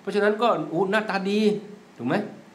เพราะฉะนั้นก็อู้หน้าตาดีถูกไหม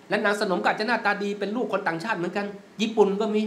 และนางสนมก็จะหน้าตาดีเป็นลูกคนต่างชาติเหมือนกัน ญี่ปุ่นก็มี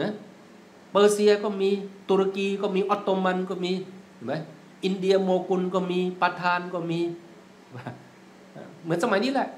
นะเปอร์เซียก็มีตุรกีก็มีออตโตมันก็มีเห็นไหมอินเดียโมกุลก็มีปาทานก็มี เหมือนสมัยนี้แหละ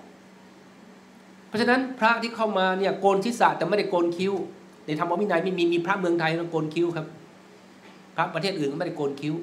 เพราะฉะนั้นพระที่เข้ามาเนี่ยโกนทิศแต่ไม่ได้โกนคิ้ว ในธรรมวินัยไม่มีมีพระเมืองไทยต้องโกนคิ้วครับ พระประเทศอื่นก็ไม่ได้โกนคิ้ว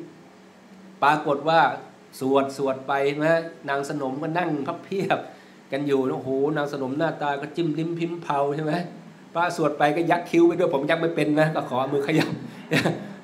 ปรากฏว่า สวดสวดไปนะนางสนมก็นั่งพับเพียบกันอยู่โอ้โหนางสนมหน้าตาก็จิ้มลิ้มพิมพ์เผาใช่ไหมพระสวดไปก็ยักคิ้วไปด้วยผมยักไม่เป็นนะก็ขอมือขยับ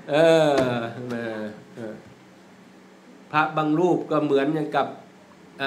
เออพระบางรูปก็เหมือนอย่างกับอ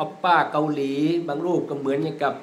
อปป้าเกาหลี บางรูปก็เหมือนอย่างกับ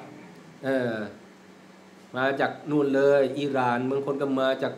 มาจากนู่นเลยอิหร่านบางคนก็มาจาก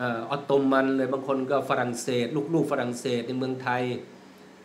ออตโตมันเลยบางคนก็ฝรั่งเศส ลูกๆฝรั่งเศสในเมืองไทย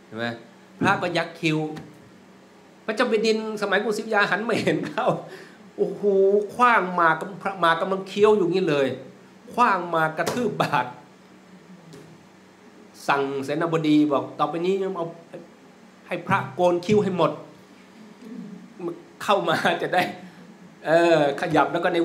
ใช่ไหมพระก็ยักคิ้วพระเจ้าแผ่นดินสมัยกรุงศรีอยุธยาหันมาเห็นเขาโอ้โหคว้างหมากพระหมากกำลังเคี้ยวอยู่งี้เลยคว้างหมากกระทืบบาทสั่งเสนาบดีบอกต่อไปนี้เอาให้พระโกนคิ้วให้หมด เข้ามาจะได้ เออขยับแล้วก็ใน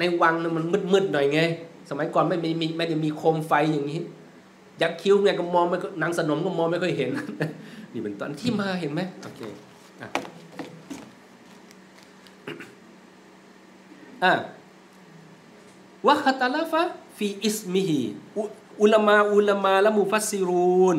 ในวังมันมืดๆหน่อยไง สมัยก่อนไม่มีไม่ได้มีโคมไฟอย่างนี้ ยักคิ้วไงก็มองไม่นางสนมก็มองไม่ค่อยเห็น นี่เป็นตอนที่มาเห็นไหมโอเคอะวะคตาลฟะฟีอิสมิฮีอุลามาอุลามาและมูฟัสซิรูน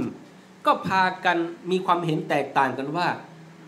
ก็พากันมีความเห็นแตกต่างกันว่า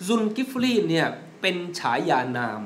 ซุนกิฟลีเนี่ย เป็นฉายานาม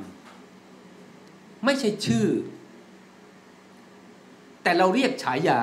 ไม่ใช่ชื่อ แต่เราเรียกฉายา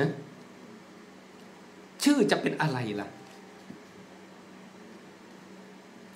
นะชื่อจะเป็นอะไรล่ะ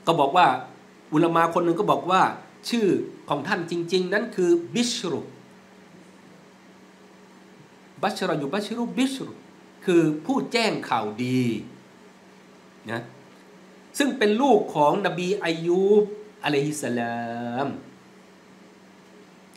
ก็บอกว่า อุลมาคนหนึ่งก็บอกว่า ชื่อของท่านจริง ๆ นั้นคือบิชรุบัชรอยู่บัชรุบิชรุคือผู้แจ้งข่าวดีนะซึ่งเป็นลูกของนบีอายุบอะลัยฮิสลาม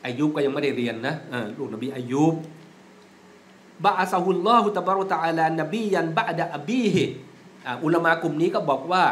อายุบก็ยังไม่ได้เรียนนะลูกนบีอายุบ บะอัสฮุลลอฮุตบารุตะอาลานบียันบะดะอบีฮิอุลามากลุ่มนี้ก็บอกว่า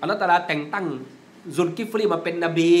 อัลลอฮฺตาลาแต่งตั้งซุลกิฟรีมาเป็นนบี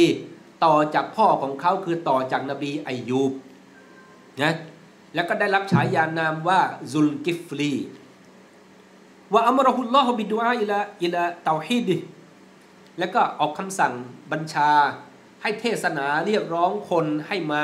ต่อจากพ่อของเขาคือต่อจากนบีอายุบนะแล้วก็ได้รับฉายานามว่าซุลกิฟลีว่าอัมรหุลลอฮฺบิดุอาอิละอิละเตาฮีดิแล้วก็ออกคำสั่งบัญชาให้เทศนาเรียกร้องคนให้มา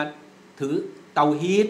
ถือเตาฮีด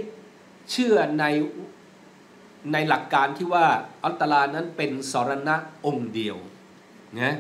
เชื่อใน ในหลักการที่ว่าอัลตลานั้นเป็นสรณะองค์เดียวนะ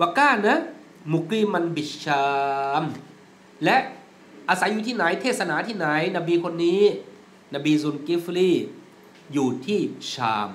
วาก้านะมุกีมันบิชามและอาศัยอยู่ที่ไหนเทศนาที่ไหน นบีคนนี้ นบีซุนกิฟลีอยู่ที่ชาม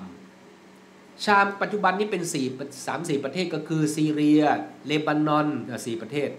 ชามปัจจุบันนี้เป็นสี่สามสี่ประเทศก็คือซีเรีย เลบานอนสี่ประเทศ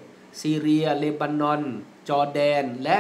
ซีเรีย เลบานอน จอร์แดนและ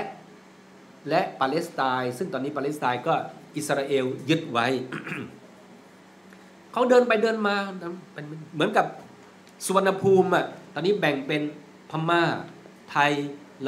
และปาเลสไตน์ซึ่งตอนนี้ปาเลสไตน์ก็ อิสราเอลยึดไว้ เขาเดินไปเดินมาเหมือนกับสุวรรณภูมิอะตอนนี้แบ่งเป็นพม่า ไทย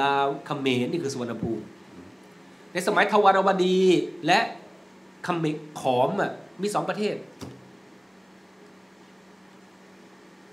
ลาวเขมรนี่คือสุวรรณภูมิ ในสมัยทวารวดีและเขมรขอมอะมีสองประเทศ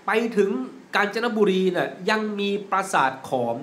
ไปถึงกาญจนบุรีน่ะยังมีปราสาทขอม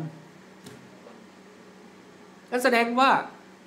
นั่นแสดงว่า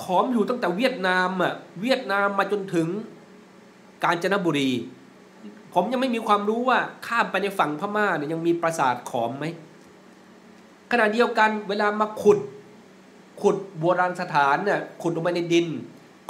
ขอมอยู่ตั้งแต่เวียดนามอะเวียดนามมาจนถึงกาญจนบุรี ผมยังไม่มีความรู้ว่าข้ามไปในฝั่งพม่าเนี่ยยังมีปราสาทขอมไหมขณะเดียวกันเวลามาขุดขุดโบราณสถานเนี่ยขุดลงไปในดิน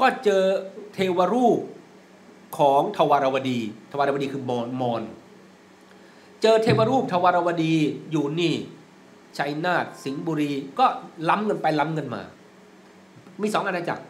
ก็เจอเทวรูปของทวารวดี ทวารวดีคือมอนมอน เจอเทวรูปทวารวดีอยู่นี่ชัยนาทสิงห์บุรีก็ล้ำกันไปล้ำกันมา มีสองอาณาจักร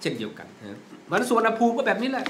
เช่นเดียวกันมันสวรรณภูมิก็แบบนี้แหละ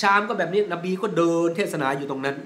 ชามก็แบบนี้นบีก็เดินเทศนาอยู่ตรงนั้น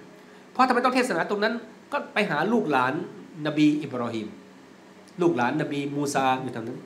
เพราะทำไมต้องเทศนาตรงนั้น ก็ไปหาลูกหลานนบีอิบรอฮิมลูกหลานนบีมูซาอยู่ตรงนั้น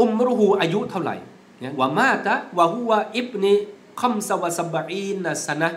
อุมรุฮูอายุเท่าไหร่เนี่ยว่ามาตะว่าฮุวาอิบนีคอมสวะสบอีนสนะ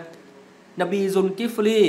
นบีซุนกิฟลี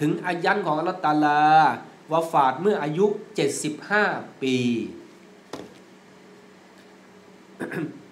ถึงอายันของอัลลอฮฺตาลาวาฟาดเมื่ออายุ 75 ปี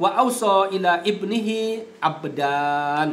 ว่าเอาซออิลาอิบนิฮิอับดาน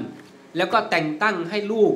แล้วก็แต่งตั้งให้ลูก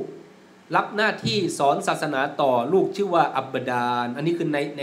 รับหน้าที่สอนศาสนาต่อลูกชื่อว่าอับบดาน อันนี้คือในใน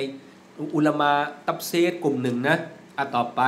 อุลามาตับเซตกลุ่มหนึ่งนะอะต่อไป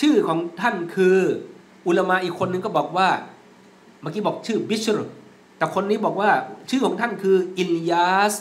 ชื่อของท่านคืออุลามาอีกคนนึงก็บอกว่า เมื่อกี้บอกชื่อบิชรแต่คนนี้บอกว่าชื่อของท่านคืออินยาส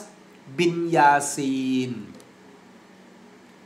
บินยาซีน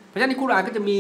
เพราะฉะนั้นในคุรานก็จะมี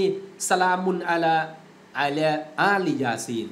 سلام على على آل ياسين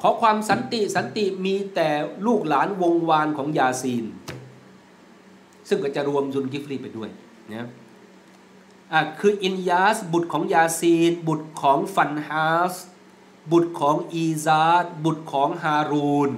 ขอความสันติสันติมีแด่ลูกหลานวงศ์วานของยาซีน ซึ่งก็จะรวมซุนกิฟรีไปด้วยนะอะคืออินยาส บุตรของยาซีน บุตรของฟันฮาส บุตรของอีซาดบุตรของฮารูน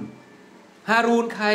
ฮารูนใคร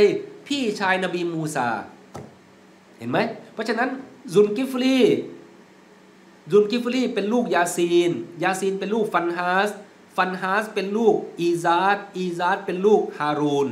พี่ชายนบีมูซา เห็นไหม เพราะฉะนั้นซุนกิฟรี ซุนกิฟลีเป็นลูกยาซีน ยาซีนเป็นลูกฟันฮาส ฟันฮาสเป็นลูกอีซาดอีซาดเป็นลูกฮารูน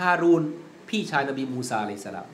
ฮารูนพี่ชายนบีมูซาعليه السلام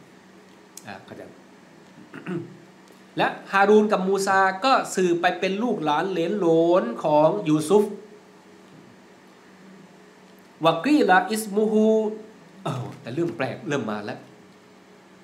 อ่าเข้าใจและฮารูนกับมูซาก็สืบไปเป็นลูกหลานเหลนโหลนของยูซุฟวากีลาอิสมูฮูเออแต่เรื่องแปลกเริ่มมาแล้ว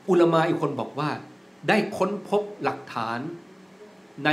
อุลามาอีกคนบอกว่า ได้ค้นพบหลักฐาน ใน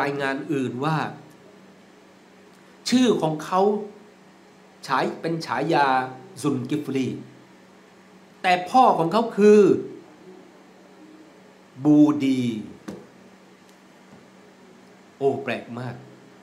รายงานอื่นว่า ชื่อของเขาฉายเป็นฉายาซุนกิฟลี แต่พ่อของเขาคือ บูดี โอ้แปลกมาก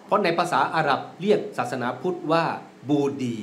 เพราะในภาษาอาหรับเรียกศาสนาพุทธว่า บูดี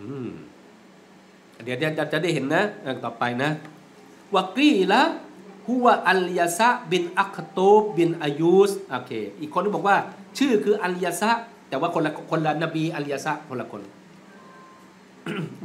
อืมเดี๋ยวจะจะได้เห็นนะต่อไปนะวากีละ ฮุวอัลยาซะบินอัคโตบบินอายุสโอเคอีกคนนึงบอกว่า ชื่อคืออัลยาซะแต่ว่าคนละคนละนบีอัลยาซะคนละคน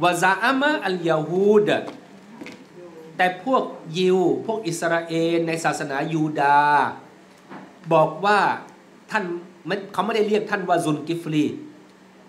وزعم اليهودแต่พวกยิว พวกอิสราเอลในศาสนายูดา บอกว่าท่านเขาไม่ได้เรียกท่านว่าซุนกิฟลี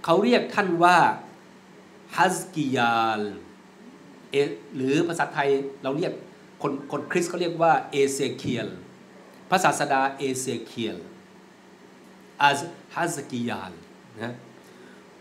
เขาเรียกท่านว่าฮัสกิยาลหรือภาษาไทยเราเรียก คนคนคริสต์เขาเรียกว่าเอเซเคียลภาษาสดาเอเซเคียลอัซฮัสกิยาลนะ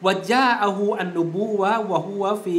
วะจาอาหูอันนูบูวะวะฮูวะฟี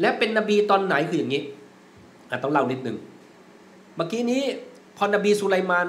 และเป็นนบีตอนไหนคืออย่างนี้ต้องเล่านิดหนึ่งเมื่อกี้นี้พอนบีสุไลมาน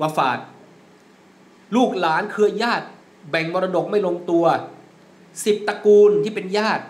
วาฟาด ลูกหลานเครือญาติแบ่งมรดกไม่ลงตัวสิบตระกูลที่เป็นญาติ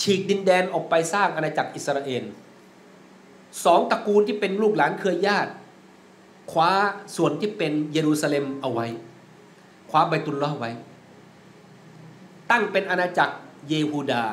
ฉีกดินแดนออกไปสร้างอาณาจักรอิสราเอล สองตระกูลที่เป็นลูกหลานเครือญาติ คว้าส่วนที่เป็นเยรูซาเล็มเอาไว้ คว้าไบตุลลอฮ์ไว้ ตั้งเป็นอาณาจักรเยฮูดา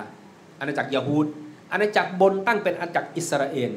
อาณาจักรยาฮูดอาณาจักรบนตั้งเป็นอาณาจักรอิสราเอล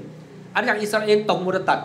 อาณาจักรอิสราเอลตกมุรตัด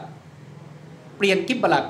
เปลี่ยนกิบบลัด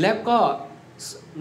แล้วก็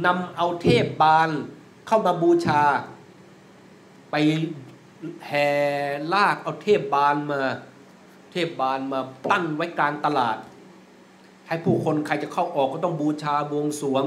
นำเอาเทพบาลเข้ามาบูชา ไปแห่ลากเอาเทพบาลมา เทพบาลมาตั้งไว้กลางตลาด ให้ผู้คนใครจะเข้าออกก็ต้องบูชาบวงสรวง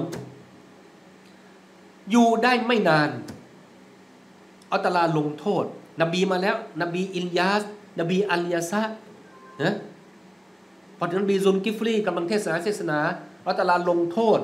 อยู่ได้ไม่นานอัลลอฮ์ตะอาลาลงโทษ นบีมาแล้ว นบีอิลยาส นบีอัลยาซะนะพอนบีซุนกิฟรีกำลังเทศนาเทศนาอัลลอฮ์ตะอาลาลงโทษ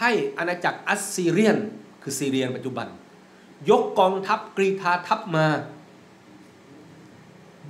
ให้อาณาจักรอัสซีเรียน คือซีเรียปัจจุบัน ยกกองทัพกรีธาทัพมา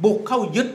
บุกเข้ายึด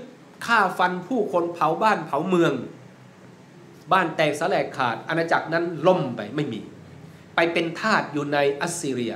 ฆ่าฟันผู้คนเผาบ้านเผาเมือง บ้านแตกสลายขาดอาณาจักรนั้นล่มไปไม่มี ไปเป็นทาสอยู่ในอัสซีเรีย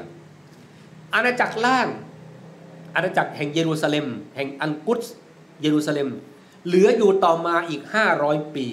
อาณาจักรล่างอาณาจักรแห่งเยรูซาเล็ม แห่งอังกุสเยรูซาเล็ม เหลืออยู่ต่อมาอีก 500 ปี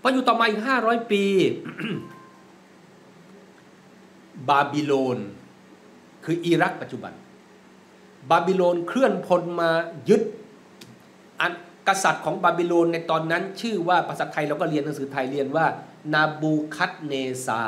พออยู่ต่อมาอีก 500 ปี บาบิโลน คืออิรักปัจจุบัน บาบิโลนเคลื่อนพลมายึดอันกษัตริย์ของบาบิโลนในตอนนั้น ชื่อว่าภาษาไทยเราก็เรียนหนังสือไทยเรียนว่า นาบูคัตเนซา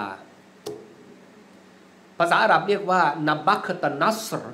ภาษาอาหรับเรียกว่านาบัคตนัสร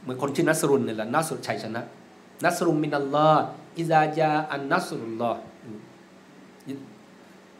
เหมือนคนชื่อنصرٌ นี่แหละ نصر ชัยชนะ นัสรุมินัลลอฮ์อิซาจาอันนัสรุลลอฮ์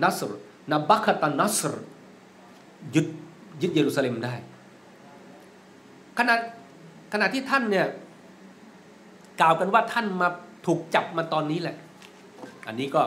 นัสรนาบัคตนัสรยึดยึดเยรูซาเล็มได้ขณะ ขณะที่ท่านเนี่ยกล่าวกันว่าท่านมาถูกจับมาตอนนี้แหละ อันนี้ก็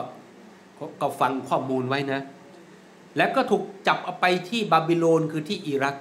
ก็ฟังข้อมูลไว้นะ แล้วก็ถูกจับเอาไปที่บาบิโลนคือที่อิรัก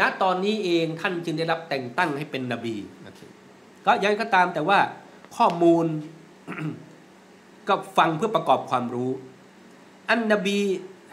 ณตอนนี้เองท่านจึงได้รับแต่งตั้งให้เป็นนบี ก็ยังก็ตามแต่ว่าข้อมูลก็ฟังเพื่อประกอบความรู้ อันนบี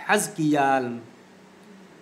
ฮัสกิยาล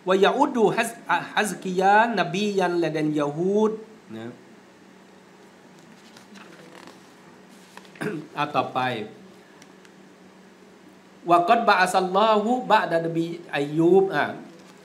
วายาอุดูฮัสกิยานนบียันและเดนยาฮูดนะเอาต่อไปวากอดบาอัสลลอฮุบะดานบีอายูบอะ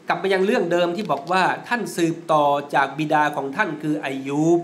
กลับไปยังเรื่องเดิมที่บอกว่าท่านสืบต่อจากบิดาของท่านคืออายูบ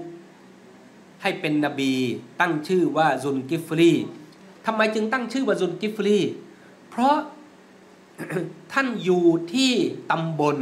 ให้เป็นนบีตั้งชื่อว่าซุนกิฟรีทำไมจึงตั้งชื่อว่าซุนกิฟรี เพราะ ท่านอยู่ที่ตำบล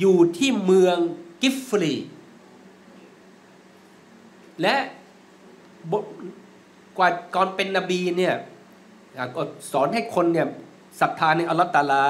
อยู่ที่เมืองกิฟฟรี และกว่าก่อนเป็นนบีเนี่ยสอนให้คนเนี่ยศรัทธาในอัลลอฮฺตาลา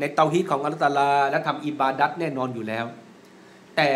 ในเตาฮีดของอัลลอฮฺตาลา และทำอิบาดัตแน่นอนอยู่แล้ว แต่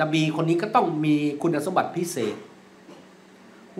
นบีคนนี้ก็ต้องมีคุณสมบัติพิเศษ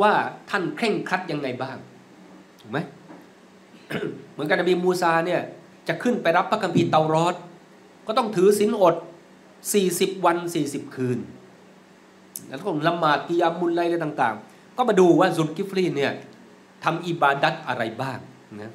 ว่าท่านเคร่งครัดยังไงบ้างถูกไหม เหมือนกันนบีมูซาเนี่ยจะขึ้นไปรับพระคัมภีร์เตารอดก็ต้องถือศีลอด 40 วัน 40 คืน แล้วก็ละหมาดกิยามุลไลอะไรต่างๆ ก็มาดูว่าซุลกิฟรีเนี่ยทำอิบาดัตอะไรบ้างนะ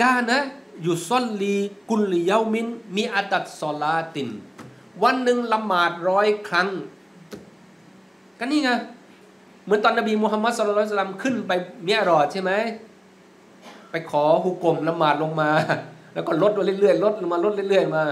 กานะอยู่ซอลลีกุลเยามินมีอาดัตซอลาติน วันหนึ่งละหมาดร้อยครั้ง ก็นี่ไงเหมือนตอนนบีมุฮัมมัดสุลลัลสลัมขึ้นไปเมียรอดใช่ไหม ไปขอฮุกกลมละหมาดลงมา แล้วก็ลดมาเรื่อยๆลดลงมาลดเรื่อยๆมา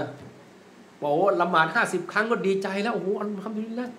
บอกโอ้ละหมาดห้าสิบครั้งก็ดีใจแล้วโอ้โหอัลฮัมดุลิลละ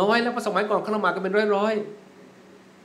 น้อยแล้วเพราะสมัยก่อนเขาละหมาดกันเป็นร้อย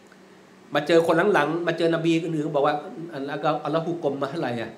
ๆมาเจอคนหลังๆมาเจอนบีอื่นๆบอกว่าอัลลอฮ์อัลลอฮ์ฮุกกลมมาเท่าไหร่อะ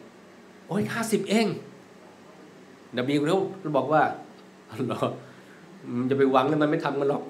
โอ้ยห้าสิบเองนบีเขาบอกว่าอัลลอฮ์จะไปหวังแล้วมันไม่ทำกันหรอก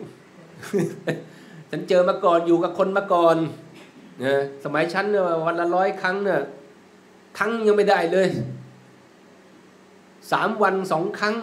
ฉันเจอมาก่อนอยู่กับคนมาก่อน นะสมัยฉันเนี่ยวันละร้อยครั้งเนี่ยครั้งยังไม่ได้เลยสามวันสองครั้ง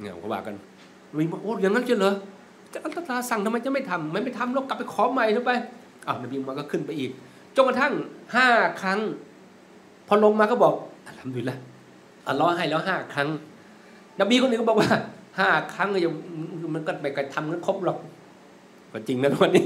เนี่ยเขาว่ากันมีบอกโอ้อย่างนั้นเชียวเหรอจะอัลตาสั่งทำไมจะไม่ทำไม่ไม่ทำเรากลับไปขอใหม่ทำไปอ้าวนบีมาก็ขึ้นไปอีกจนกระทั่งห้าครั้ง พอลงมาก็บอกอัลฮัมดุลิลละอัลลอฮ์ให้แล้วห้าครั้ง นบีคนนี้ก็บอกว่าห้าครั้งก็ยังมันก็ไม่กระทำกันครบหรอก ก็จริงนะทุกวันนี้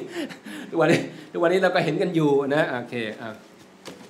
ทุกวันนี้ทุกวันนี้เราก็เห็นกันอยู่นะโอเคอะ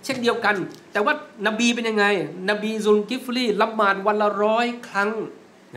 เช่นเดียวกัน แต่ว่านบีเป็นยังไง นบีซุลกิฟลีละหมาดวันละร้อยครั้ง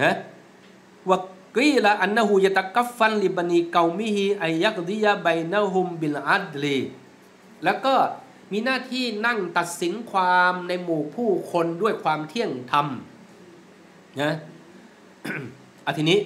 นะวกีละอันนะฮูยะตะกัฟฟันลิบันีเกามิฮีอายักดิยาไบนะฮุมบิลอัดลีแล้วก็มีหน้าที่นั่งตัดสินความในหมู่ผู้คนด้วยความเที่ยงธรรมนะอาทีนี้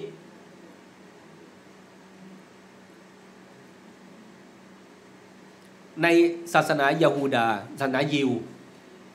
ในศาสนายาฮูดา ศาสนายิว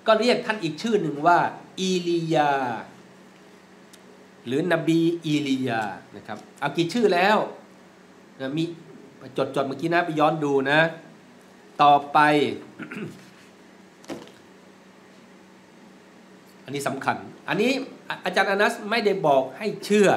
ก็เรียกท่านอีกชื่อหนึ่งว่าอีลียา หรือนบีอีลียานะครับเอากี่ชื่อแล้วนะมีจดจดเมื่อกี้นะไปย้อนดูนะ ต่อไป อันนี้สำคัญ อันนี้อาจารย์อนัสไม่ได้บอกให้เชื่อ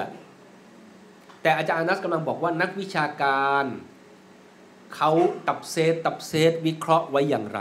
แต่อาจารย์อนัสกำลังบอกว่านักวิชาการ เขาตับเซตตับเซตวิเคราะห์ไว้อย่างไร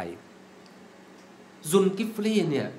ซุนกิฟลีเนี่ย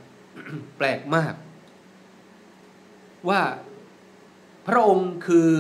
แปลกมาก ว่าพระองค์คือ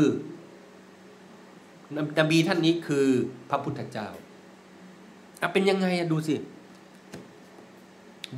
นบีท่านนี้คือพระพุทธเจ้าเป็นยังไงดูสิ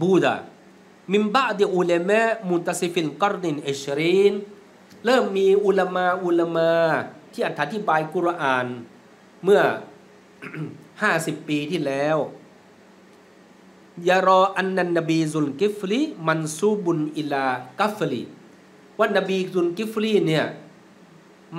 بوذا من بعض علماء منتصف القرن العشرين เริ่มมีอุลามาอุลามาที่อธิบายกุรอาน เมื่อ ห้าสิบปีที่แล้วيرى أن النبي ذو الكفل منسوب إلى كفل ว่านบีซุลกิฟลีเนี่ย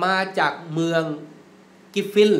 มาจากเมืองกิฟิล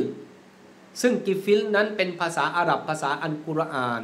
ซึ่งกิฟิลนั้นเป็นภาษาอาหรับภาษาอันกุรอาน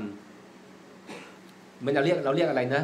มันเราเรียกเราเรียกอะไรนะ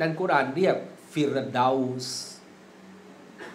นันกุรอานเรียกฟิรดาวส์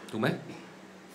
ถูกไหม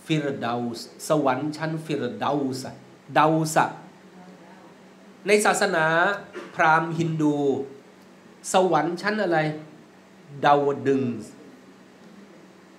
ฟิรดาวส์สวรรค์ชั้นฟิรดาวส์ดาวส์ ในศาสนาพราหมณ์ฮินดู สวรรค์ชั้นอะไร ดาวดึงส์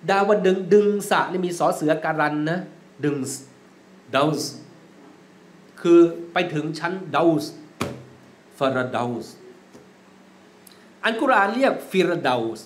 ดาวดึงดึงสะนี่มีสอเสือการันนะ ดึงดาวส์คือไปถึงชั้นดาวส์ฟาราดาวส์อันกุรอานเรียกฟิรดาวส์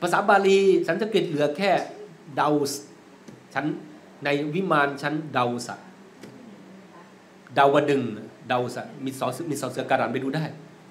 ภาษาบาลีสันสกฤตเหลือแค่ดาวส์ชั้นในวิมานชั้นดาวสะดาวดึง เดาสะมีสอมีสอเสือการันไปดูได้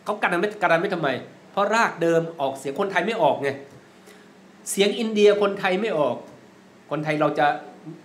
เขาการันไม่การันไม่ทำไม เพราะรากเดิมออกเสียงคนไทยไม่ออกไงเสียงอินเดียคนไทยไม่ออก คนไทยเราจะ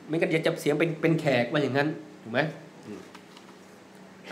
ไม่กันจะเสียงเป็นเป็นแขกว่าอย่างนั้นถูกไหม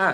อะ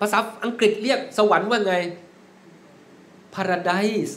ภาษาอังกฤษเรียกสวรรค์ว่าไง paradise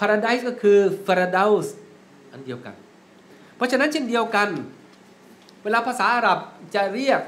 paradise ก็คือ f a r a d a u s อันเดียวกัน เพราะฉะนั้นเช่นเดียวกัน เวลาภาษาอาหรับจะเรียก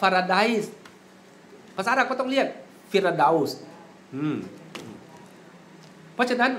paradise ภาษาอาหรับก็ต้องเรียก f i r a d a u s เพราะฉะนั้น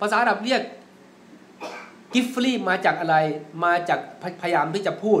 ภาษาอาหรับเรียกกิฟลีมาจากอะไรมาจากพยายามที่จะพูด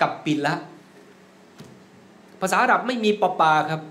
กับปิละภาษาอาหรับไม่มีปอปาครับ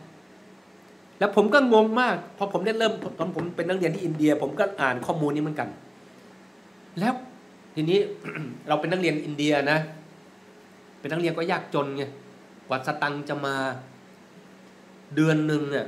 แล้วผมก็งงมากพอผมได้เริ่มตอนผมเป็นนักเรียนที่อินเดีย ผมก็อ่านข้อมูลนี้เหมือนกัน แล้วทีนี้เราเป็นนักเรียนอินเดียนะ เป็นนักเรียนก็ยากจนไงกว่าสตังจะมาเดือนหนึ่งเนี่ย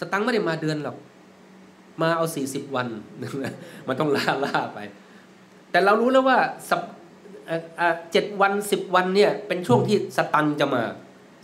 สตังไม่ได้มาเดือนหรอก มาเอาสี่สิบวัน มันต้องล่าล่าไป แต่เรารู้แล้วว่าสัปเจ็ดวันสิบวันเนี่ย เป็นช่วงที่สตังจะมา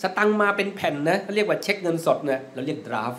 สตังมาเป็นแผ่นนะเขาเรียกว่าเช็คเงินสดเนี่ยเราเรียกดราฟ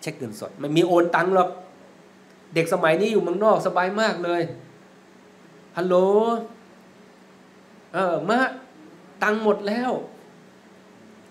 เช็คเงินสดไม่มีโอนตังหรอก เด็กสมัยนี้อยู่เมืองนอกสบายมากเลยฮัลโหลเออมา ตังค์หมดแล้ว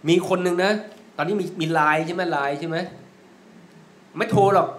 มีคนหนึ่งนะ ตอนนี้มีมีไลน์ใช่ไหมไลน์ใช่ไหมไม่โทรหรอก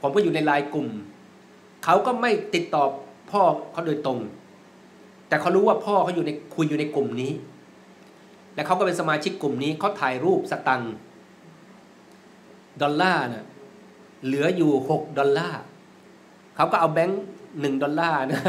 ผมก็อยู่ในไลน์กลุ่ม เขาก็ไม่ติดต่อพ่อเขาโดยตรง แต่เขารู้ว่าพ่อเขาอยู่ในคุยอยู่ในกลุ่มนี้ และเขาก็เป็นสมาชิกกลุ่มนี้เขาถ่ายรูปสตังค์ดอลลาร์น่ะเหลืออยู่หกดอลลาร์เขาก็เอาแบงค์หนึ่งดอลลาร์นะ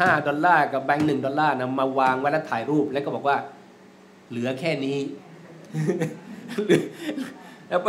ห้าดอลลาร์กับแบงค์หนึ่งดอลลาร์นะมาวางไว้แล้วถ่ายรูปแล้วก็บอกว่า เหลือแค่นี้แล้ว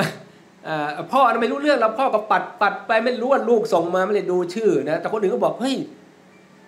พ่อไม่รู้เรื่องแล้วพ่อก็ปัดปัดไปไม่รู้ว่าลูกส่งมาไม่ได้ดูชื่อนะแต่คนอื่นก็บอกเฮ้ย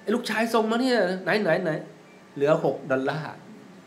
ไอ้ลูกชายส่งมาเนี่ยไหนไหนไหนเหลือหกดอลลาร์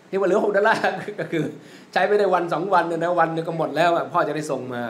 ที่ว่าเหลือหกดอลลาร์ก็คือ ใช้ไม่ได้วันสองวันเนี่ยนะวันนึงก็หมดแล้วพ่อจะได้ส่งมา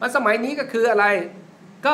มันสมัยนี้ก็คืออะไร ก็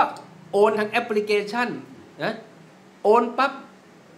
โอนทางแอปพลิเคชันนะ โอนปั๊บ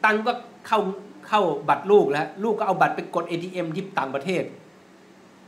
ตังก็เข้าเข้าบัตรลูกแล้วลูกก็เอาบัตรไปกด ATM ที่ต่างประเทศ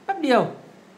แป๊บเดียว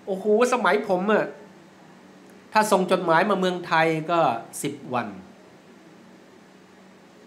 โอ้โหสมัยผมอะถ้าส่งจดหมายมาเมืองไทยก็สิบวัน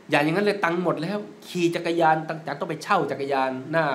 อย่างอย่างนั้นเลยตังหมดแล้ว ขี่จักรยานตั้งจากต้องไปเช่าจักรยานหน้า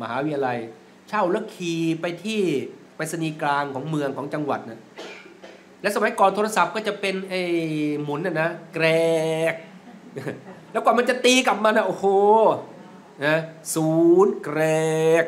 มหาวิทยาลัย เช่าแล้วขี่ไปที่ไปรษณีย์กลางของเมืองของจังหวัดนะและสมัยก่อนโทรศัพท์ก็จะเป็นไอ้หมุนนะนะแกรก แล้วกว่ามันจะตีกลับมานะโอ้โหนะศูนย์แกรก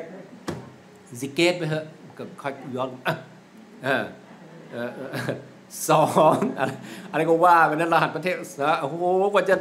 ซิเกตไปเถอะก็ค่อยย้อนอะอ่าเออสองอะไรอะไรก็ว่าไปนั้นรหัสประเทศนะโอ้โหกว่าจะ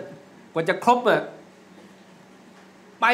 กว่าจะครบอะไป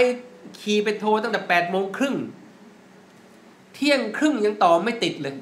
ขี่ไปโทรตั้งแต่แปดโมงครึ่งเที่ยงครึ่งยังต่อไม่ติดเลย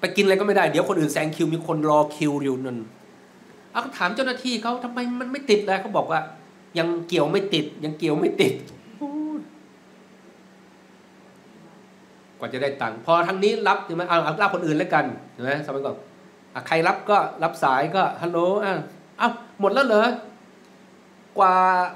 ไปกินอะไรก็ไม่ได้ เดี๋ยวคนอื่นแซงคิวมีคนรอคิวอยู่นั่น เอาถามเจ้าหน้าที่เขาทำไมมันไม่ติดเลยเขาบอกว่า ยังเกี่ยวไม่ติด ยังเกี่ยวไม่ติดกว่าจะได้ตังค์พอทางนี้รับใช่ไหมเอาเอารับคนอื่นแล้วกันใช่ไหมสมัยก่อนใครรับก็รับสายก็ฮัลโหลอ้าวหมดแล้วเหรอกว่า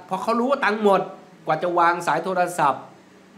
พอเขารู้ว่าตังค์หมด กว่าจะวางสายโทรศัพท์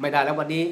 ไม่ได้แล้ววันนี้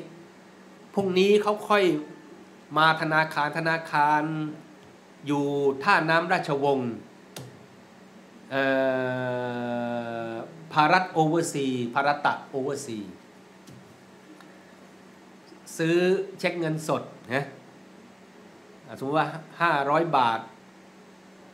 พรุ่งนี้เขาค่อยมาธนาคารธนาคาร อยู่ท่าน้ำราชวงศ์ เอ่อพารัตโอเวอร์ซีพารัตะโอเวอร์ซีซื้อเช็คเงินสดนะสมมติว่าห้าร้อยบาท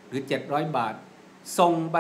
หรือเจ็ดร้อยบาท ส่งไป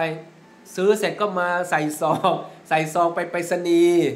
ซื้อเสร็จก็มาใส่ซอง ใส่ซองไปไปรษณีย์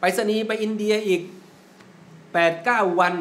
ไปรษณีย์ไปอินเดียอีกแปดเก้าวัน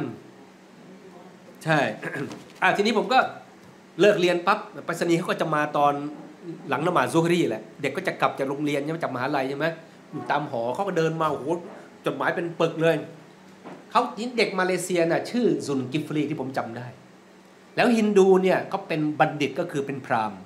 ใช่ ทีนี้ผมก็เลิกเรียนปั๊บไปรษณีย์เขาก็จะมาตอน หลังละหมาดซุฮรีแหละเด็กก็จะกลับจากโรงเรียนใช่ไหมจากมหาลัยใช่ไหมอยู่ตามหอเขาก็เดินมาโอ้โหจดหมายเป็นปึกเลยเขาเด็กมาเลเซียน่ะชื่อซุนกิฟรีที่ผมจำได้ แล้วฮินดูเนี่ยเขาเป็นบัณฑิตก็คือเป็นพราหมณ์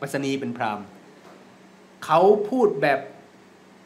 ปรษณีเป็นพราหมณ์เขาพูดแบบ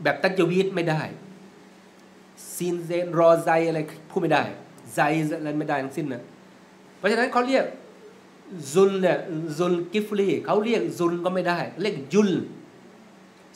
แบบตัจวีตไม่ได้ซีนเซนรอไซอะไรพูดไม่ได้ไซอะไรไม่ได้ทั้งสิ้นนะเพราะฉะนั้นเขาเรียก ซุลเนี่ยซุลกิฟลีเขาเรียกซุลก็ไม่ได้ เรียกยุล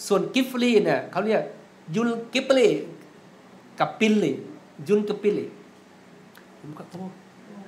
ส่วนกิฟลีเนี่ยเขาเรียกยุลกิฟลีกับปิลลียุลกับปิลลีผมก็โอ้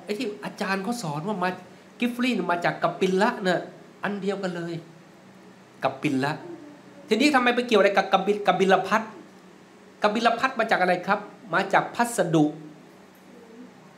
ไอ้ที่อาจารย์เขาสอนว่ามากิฟลีมาจากกับปิลละเนี่ยอันเดียวกันเลย กับปิลละทีนี้ทำไมไปเกี่ยวอะไรกับกบิกบิลพัสดุ์กบิลพัสดุ์มาจากอะไรครับ มาจากพัสดุ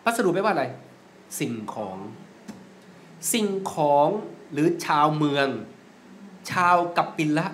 พัสดุแปลว่าอะไร สิ่งของ สิ่งของหรือชาวเมือง ชาวกับปิละ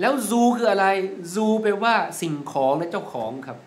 แล้วซูคืออะไร ซูแปลว่าสิ่งของและเจ้าของครับ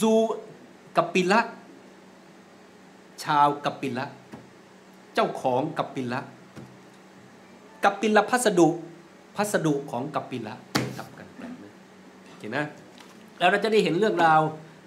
ซูกับปิละ ชาวกับปิละ เจ้าของกับปิละกัปปิละพัสดุพัสดุของกัปปิละกลับกันแปลกไหมเห็นนะแล้วเราจะได้เห็นเรื่องราว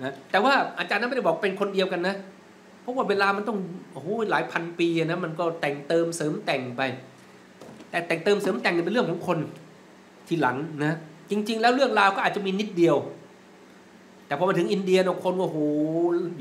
นะแต่ว่าอาจารย์นั้นไม่ได้บอกเป็นคนเดียวกันนะ เพราะว่าเวลามันต้องโอ้โหหลายพันปีนะมันก็แต่งเติมเสริมแต่งไป แต่แต่งเติมเสริมแต่งเป็นเรื่องของคนทีหลังนะจริง ๆ แล้วเรื่องราวก็อาจจะมีนิดเดียว แต่พอมาถึงอินเดียนะคนโอ้โห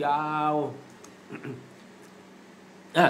ยาวอะ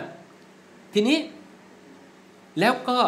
ทีนี้ แล้วก็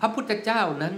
พระพุทธเจ้านั้น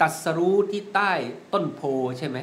ตัดสรู้ที่ใต้ต้นโพใช่ไหม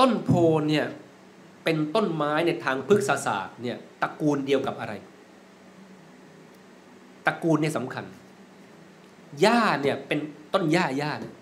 ต้นโพเนี่ย เป็นต้นไม้ในทางพฤกษศาสตร์เนี่ยตระกูลเดียวกับอะไรตระกูลเนี่ยสำคัญหญ้าเนี่ยเป็นต้นหญ้าหญ้าเนี่ย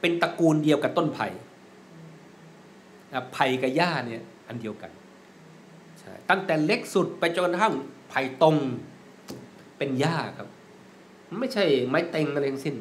เป็นตระกูลเดียวกับต้นไผ่ไผ่กับหญ้าเนี่ยอันเดียวกันตั้งแต่เล็กสุดไปจนกระทั่งไผ่ตรงเป็นหญ้าครับ ไม่ใช่ไม้เต็งอะไรทั้งสิ้น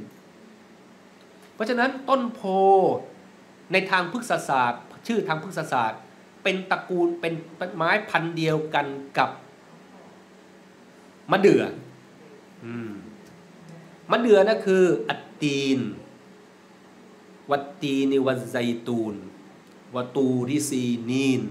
เพราะฉะนั้นต้นโพในทางพฤกษศาสตร์ ชื่อทางพฤกษศาสตร์ เป็นตระกูลเป็นไม้พันธุ์เดียวกันกับมะเดื่อมะเดื่อนะคือ อัตตีน วัตตีนิวัไซตูนวตูริซีนีน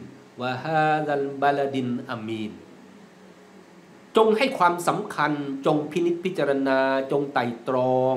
วะฮาดัลบาลดินอามีน จงให้ความสำคัญจงพินิจพิจารณาจงไต่ตรอง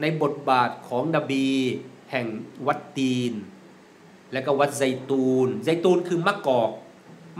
ในบทบาทของนบี แห่งวัดตีน และก็วัดไซตูน ไซตูนคือมะกอก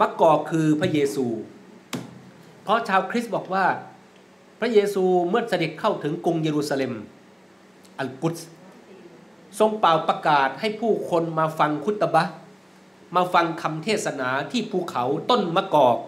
มะกอกคือพระเยซู เพราะชาวคริสต์บอกว่า พระเยซูเมื่อเสด็จเข้าถึงกรุงเยรูซาเล็ม อัลกุสทรงเป่าประกาศให้ผู้คนมาฟังคุตบะ มาฟังคำเทศนาที่ภูเขาต้นมะกอก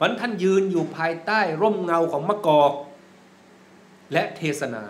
วันท่านยืนอยู่ภายใต้ร่มเงาของมะกอก และเทศนา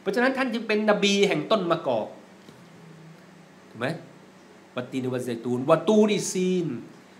เพราะฉะนั้นท่านจึงเป็นนบีแห่งต้นมะกอก ไหมวัตีนวัซตูนวัตูดิซีน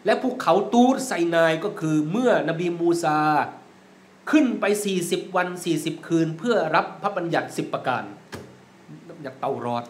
และภูเขาตูรไซนายก็คือเมื่อนบีมูซา ขึ้นไป 40 วัน 40 คืน เพื่อรับพระบัญญัติ 10 ประการอยากเตารอด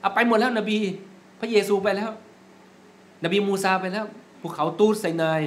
เอาไปหมดแล้วนบี พระเยซูไปแล้ว นบีมูซาไปแล้วภูเขาตูรไซนาย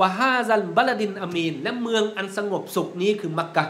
วาฮาซันบัลดินอามีน และเมืองอันสงบสุขนี้คือมักกะ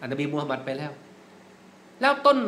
อันนบีมูฮัมมัดไปแล้ว แล้วต้น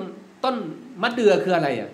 ต้นมะเดื่อคืออะไรอะ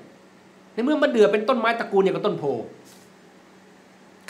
ในเมื่อมะเดื่อเป็นต้นไม้ตระกูลอย่างกับต้นโพ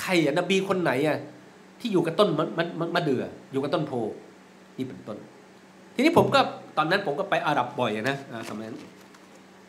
ใครอะนบีคนไหนอะที่อยู่กับต้นมะมะมะเดื่ออยู่กับต้นโพนี่เป็นต้น ทีนี้ผมก็ตอนนั้นผมก็ไปอาหรับบ่อยนะสมัยนั้น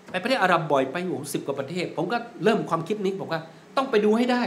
ไปประเทศอาหรับบ่อยไปอยู่สิบกว่าประเทศ ผมก็เริ่มความคิดนี้บอกว่าต้องไปดูให้ได้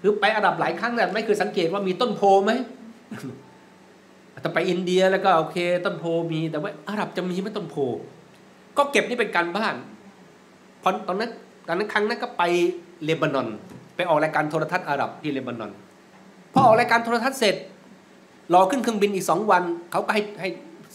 หรือไปอาหรับหลายครั้งแต่ไม่เคยสังเกตว่ามีต้นโพไหมแต่ไปอินเดียแล้วก็โอเค ต้นโพมีแต่ว่าอาหรับจะมีไหมต้นโพ ก็เก็บนี่เป็นการบ้าน พอตอนนั้นตอนนั้นครั้งนั้นก็ไปเลบานอน ไปออกรายการโทรทัศน์อาหรับที่เลบานอนพอออกรายการโทรทัศน์เสร็จ รอขึ้นเครื่องบินอีกสองวันเขาก็ให้ให้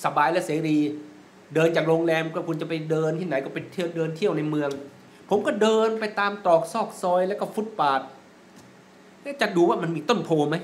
สบายและเสรี เดินจากโรงแรมก็คุณจะไปเดินที่ไหนก็ไปเที่ยวเดินเที่ยวในเมือง ผมก็เดินไปตามตรอกซอกซอยแล้วก็ฟุตปาดจะดูว่ามันมีต้นโพไหม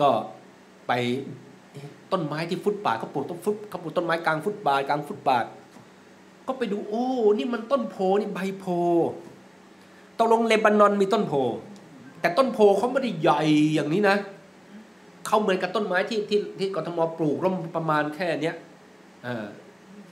ก็ไปต้นไม้ที่ฟุตบาทเขาปลูกต้นฟุตเขาปลูกต้นไม้กลางฟุตบาทกลางฟุตบาท ก็ไปดูโอ้นี่มันต้นโพนี่ใบโพตกลงเลบานอนมีต้นโพ แต่ต้นโพเขาไม่ได้ใหญ่อย่างนี้นะเขาเหมือนกับต้นไม้ที่ที่ที่กทมปลูกร่มประมาณแค่เนี้ย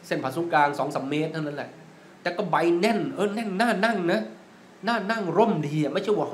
เส้นผ่าศูนย์กลางสองสามเมตรเท่านั้นแหละ แต่ก็ใบแน่นเออแน่นหน้านั่งนะน่านั่งร่มดีอะไม่ใช่ว่า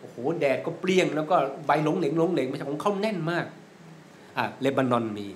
โอ้โหแดดก็เปรี้ยงแล้วก็ใบหลงเหลงหลงเหลงไม่ใช่ของเขาแน่นมากอะเลบานอนมี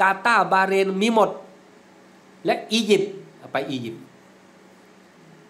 กาตาบาเรนมีหมด และอียิปต์ไปอียิปต์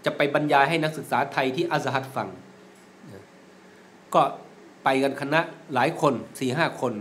จะไปบรรยายให้นักศึกษาไทยที่อาซาฮัดฟัง ก็ไปกันคณะหลายคนสี่ห้าคน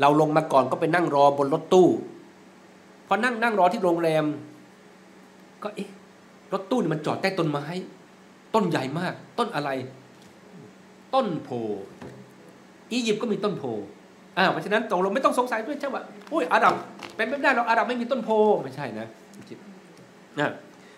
เราลงมาก่อนก็ไปนั่งรอบนรถตู้พอนั่งนั่งรอที่โรงแรม ก็เอ๊ะรถตู้นี่มันจอดใต้ต้นไม้ ต้นใหญ่มาก ต้นอะไร ต้นโพอียิปต์ก็มีต้นโพ อ่าเพราะฉะนั้นตรงเราไม่ต้องสงสัยด้วยใช่ไหมอุ้ยอาดัมเป็นไม่ได้เราอาดัมไม่มีต้นโพไม่ใช่นะนะ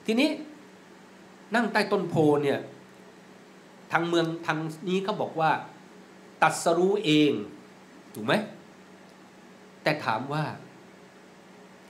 ทีนี้นั่งใต้ต้นโพเนี่ยทางเมืองทางนี้เขาบอกว่า ตัดสรู้เองถูกไหมแต่ถามว่า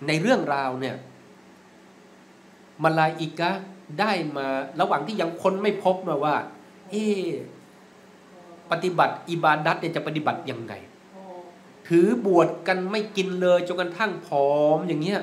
ในเรื่องราวเนี่ยมาลาอิกะได้มาระหว่างที่ยังคนไม่พบมาว่า เอปฏิบัติอิบาดัตเนี่ยจะปฏิบัติยังไง ถือบวชกันไม่กินเลยจนกระทั่งผอมอย่างเงี้ย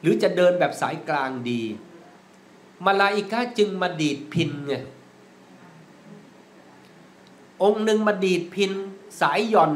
หรือจะเดินแบบสายกลางดี มาลาอิกาจึงมาดีดพินไงองค์หนึ่งมาดีดพินสายหย่อน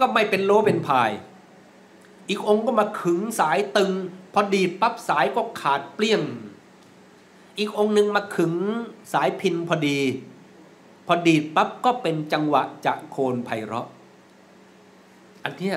ก็ไม่เป็นโลเป็นพาย อีกองค์ก็มาขึงสายตึง พอดีดปั๊บสายก็ขาดเปลี่ยง อีกองค์หนึ่งมาขึงสายพินพอดี พอดีดปั๊บก็เป็นจังหวะจะโคนไพเราะ อันเนี้ย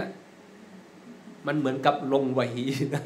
มันเหมือนกับลงวะฮีนะ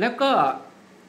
แล้วก็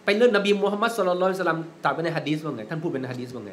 ไปเรื่องนบีมูฮัมมัดสุลลัลสลัมตรัสไปในฮะดีษว่าไง ท่านพูดเป็นฮะดีษว่าไง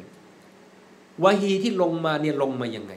วะฮีที่ลงมาเนี่ยลงมายังไง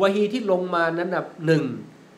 วะฮีที่ลงมานั้นนะหนึ่ง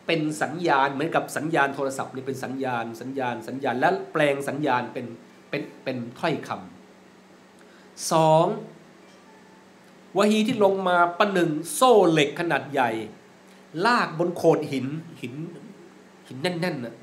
เป็นสัญญาณเหมือนกับสัญญาณโทรศัพท์นี่เป็นสัญญาณ สัญญาณ สัญญาณ และแปลงสัญญาณเป็นเป็นเป็นถ้อยคำสอง วะฮีที่ลงมาประหนึ่งโซ่เหล็กขนาดใหญ่ ลากบนโขดหินหินหินแน่นๆนะ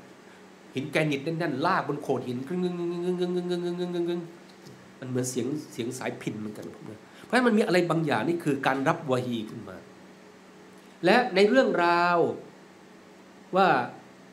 หินแกรนิตแน่นๆลากบนโขดหินกึ่งกึ่งกึ่งกึ่งกึ่งกึ่งกึ่งกึ่งกึ่งกึ่งกึ่งมันเหมือนเสียงเสียงสายพินเหมือนกันเพราะฉะนั้นมันมีอะไรบางอย่างนี่คือการรับวะฮีขึ้นมา และในเรื่องราวว่า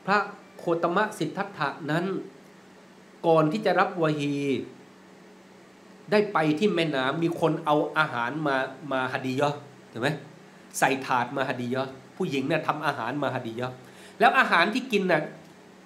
พระโคตมะสิทธัตถะนั้น ก่อนที่จะรับวะฮี ได้ไปที่แม่น้ำมีคนเอาอาหารมามาฮัดียะเห็นไหมใส่ถาดมาฮัดียะผู้หญิงเนี่ยทำอาหารมาฮัดียะแล้วอาหารที่กินน่ะ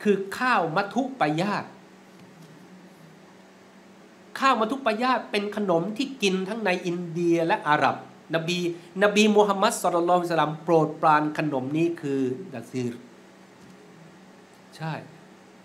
คือข้าวมัทุปยาตข้าวมัทุปยาตเป็นขนมที่กินทั้งในอินเดียและอาหรับ นบี นบีมูฮัมมัดสุลลัลสลามโปรดปรานขนมนี้คือดัซีรใช่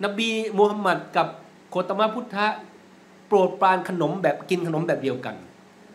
นบีมูฮัมมัดกับโคตมะพุทธะ รดปรานขนมแบบกินขนมแบบเดียวกัน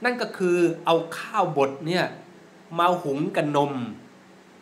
นั่นก็คือเอาข้าวบดเนี่ยมาหุงกับนม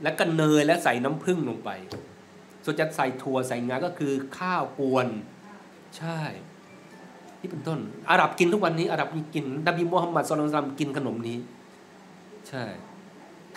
และก็เนยและใส่น้ำผึ้งลงไป ส่วนจะใส่ถั่วใส่งาก็คือข้าวกวน ใช่ที่เป็นต้น อาหรับกินทุกวันนี้ อาหรับกินนบีมูฮัมมัดสุลตัมกินขนมนี้ ใช่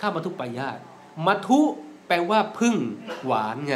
ข้าวมัทุปายาตมัทุแปลว่าพึ่งหวานไง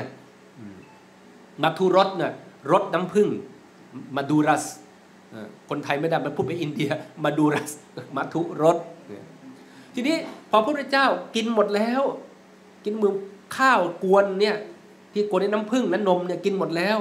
มัทุรสเนี่ยรสน้ำผึ้งมาดูรัส คนไทยไม่ได้มาพูดไปอินเดีย มาดูรัสมาทุรสทีนี้พอพระพุทธเจ้ากินหมดแล้ว กินมือข้าวกวนเนี่ยที่กวนในน้ำผึ้งและนมเนี่ยกินหมดแล้ว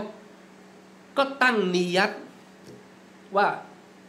ก็ตั้งนียัตว่า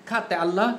ข้าแต่อัลลอฮ์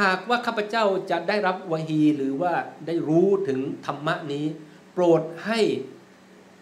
หากว่าข้าพเจ้าจะได้รับวะฮีหรือว่าได้รู้ถึงธรรมะนี้ โปรดให้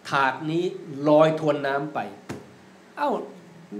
ถาดนี้ลอยทวนน้ำไป เอ้า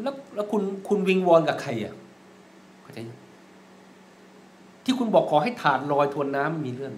แล้วแล้วคุณคุณวิงวอนกับใครอะเข้าใจที่คุณบอกขอให้ถาดลอยทวนน้ำมีเรื่อง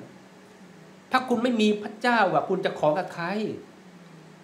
ถ้าคุณไม่มีพระเจ้าอะคุณจะขอกับใคร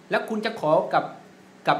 แล้วคุณจะขอกับกับ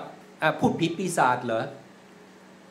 พูดผีปีศาจเหรอ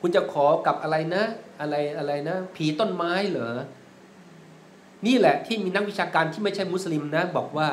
คุณจะขอกับอะไรนะ อะไรอะไรนะ ผีต้นไม้เหรอนี่แหละที่มีนักวิชาการที่ไม่ใช่มุสลิมนะ บอกว่า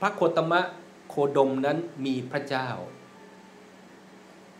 พระโคตมะโคดมนั้นมีพระเจ้า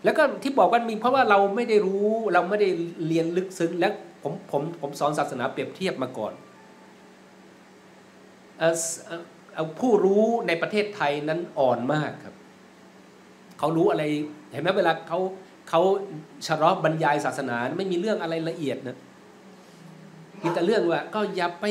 แล้วก็ที่บอกว่ามีเพราะว่าเราไม่ได้รู้เราไม่ได้เรียนลึกซึ้งและผมผมผมสอนศาสนาเปรียบเทียบมาก่อนผู้รู้ในประเทศไทยนั้นอ่อนมากครับ เขารู้อะไรเห็นไหมเวลาเขาเขาชะรอบรรยายศาสนาไม่มีเรื่องอะไรละเอียดนะมีแต่เรื่องว่า ก็อย่าไป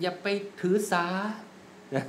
อย่าไปถือสานะ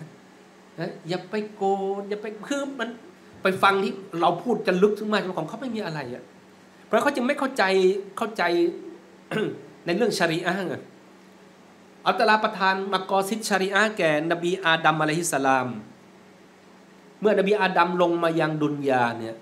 อย่าไปโกนอย่าไปคือมัน ไปฟังที่เราพูดจะลึกถึงมากของเขาไม่มีอะไรอะเพราะเขาจึงไม่เข้าใจเข้าใจในเรื่องชรีอะห์อัลตลาประทานมักอซิดชรีอะห์แก่นบีอาดัมอะลัยฮิสสลาม เมื่อนบีอาดัมลงมายังดุนยาเนี่ย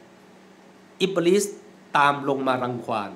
อิบลิสตามลงมารังควาน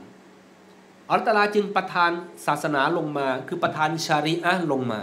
อัลตลาจึงประทานศาสนาลงมา คือประทานชรีอะห์ลงมา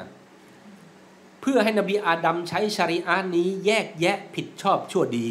เพื่อให้นบีอาดัมใช้ชริอะนี้แยกแยะผิดชอบชั่วดี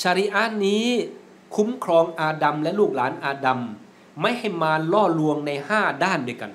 ชาริอะนี้คุ้มครองอาดัมและลูกหลานอาดัมไม่ให้มาล่อลวงในห้าด้านด้วยกัน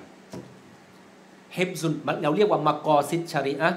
เฮบซุนเราเรียกว่ามากอซิดชาริอะ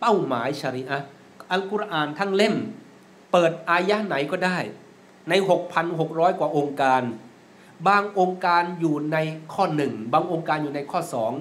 เป้าหมายชาริอะอัลกุรอานทั้งเล่ม เปิดอายะไหนก็ได้ ใน 6,600 กว่าองค์การ บางองค์การอยู่ในข้อหนึ่งบางองค์การอยู่ในข้อสอง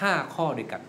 ห้าข้อด้วยกัน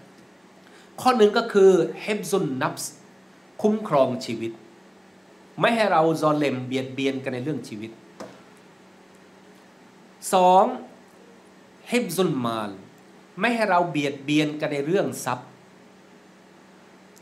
ข้อหนึ่งก็คือเฮบซุนนับส์คุ้มครองชีวิต ไม่ให้เราซอเลมเบียดเบียนกันในเรื่องชีวิตสองเฮบซุนมานไม่ให้เราเบียดเบียนกันในเรื่องทรัพย์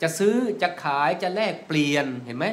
จะซื้อจะขายจะแลกเปลี่ยนเห็นไหม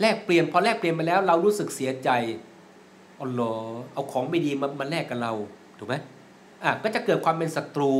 แลกเปลี่ยนพอแลกเปลี่ยนไปแล้ว เรารู้สึกเสียใจอ๋อเหรอเอาของไม่ดีมามาแลกกับเราถูกไหมอะก็จะเกิดความเป็นศัตรู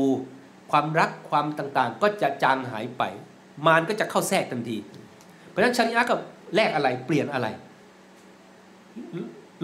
ความรักความต่างๆ ก็จะจางหายไป มารก็จะเข้าแทรกทันที เพราะฉะนั้นชริอะกับ แลกอะไรเปลี่ยนอะไร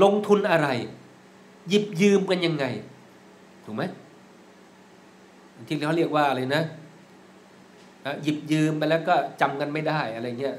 ลงทุนอะไร หยิบยืมกันยังไง ถูกไหมที่เขาเรียกว่าอะไรนะหยิบยืมไปแล้วก็จำกันไม่ได้อะไรเงี้ย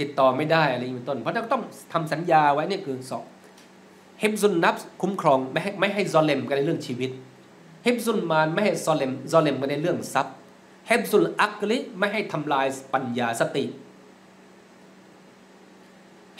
ติดต่อไม่ได้อะไรอย่างนี้ต้น เพราะต้องทำสัญญาไว้นี่คือสองเฮบซุนนับคุ้มครองไม่ให้ไม่ให้ซอเลมกันในเรื่องชีวิตเฮบซุนมานไม่ให้ซอเลมซอเลมกันในเรื่องทรัพย์เฮบซุนอักลิไม่ให้ทำลายปัญญาสติ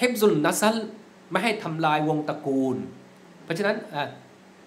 ฮบซุนนัซัลไม่ให้ทำลายวงตระกูล เพราะฉะนั้น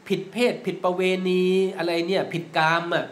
ผิดเพศผิดประเวณีอะไรเนี่ยผิดกามอะ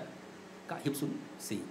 ก็ฮิบซุนสี่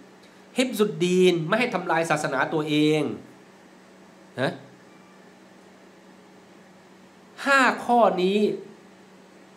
ฮิบซุดดีนไม่ให้ทำลายศาสนาตัวเองนะห้าข้อนี้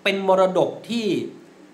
เป็นมรดกที่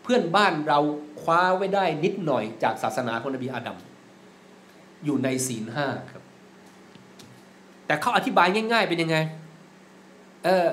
เพื่อนบ้านเราคว้าไว้ได้นิดหน่อยจากศาสนาของนบีอาดัมอยู่ในศีลห้าครับ แต่เขาอธิบายง่าย ๆ เป็นยังไง เออ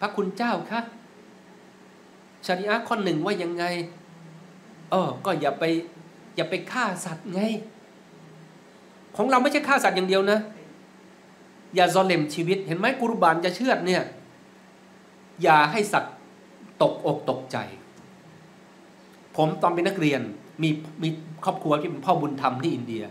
พระคุณเจ้าคะชริอะข้อหนึ่งว่ายังไงเออก็อย่าไป อย่าไปฆ่าสัตว์ไง ของเราไม่ใช่ฆ่าสัตว์อย่างเดียวนะ อย่าซอเลมชีวิต เห็นไหมกุรุบานจะเชื่อดเนี่ย อย่าให้สัตว์ตกอกตกใจ ผมตอนเป็นนักเรียนมีมีครอบครัวที่เป็นพ่อบุญธรรมที่อินเดีย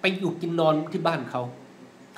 ไปอยู่กินนอนที่บ้านเขา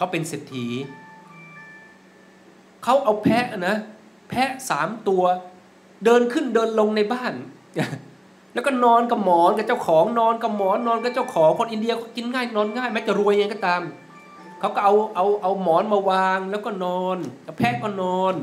เขาเป็นเศรษฐีเขาเอาแพะนะ แพะสามตัว เดินขึ้นเดินลงในบ้าน แล้วก็นอนกับหมอนกับเจ้าของนอนกับหมอนนอนกับเจ้าของคนอินเดียเขากินง่ายนอนง่ายแม้จะรวยยังก็ตามเขาก็เอาเอาเอาหมอนมาวางแล้วก็นอนแพะก็นอน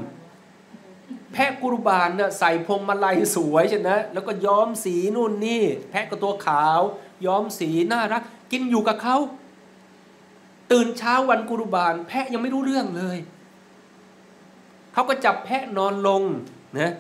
แพะกุรุบานเนี่ยใส่พวงมาลัยสวยใช่ไหมแล้วก็ย้อมสีนู่นนี่ แพะก็ตัวขาว ย้อมสีน่ารัก กินอยู่กับเขา ตื่นเช้าวันกุรุบานแพะยังไม่รู้เรื่องเลยเขาก็จับแพะนอนลงนะ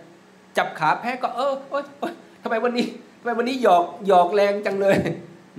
จับขาแพะก็เออโอ๊ยทำไมวันนี้ทำไมวันนี้หยอกหยอกแรงจังเลย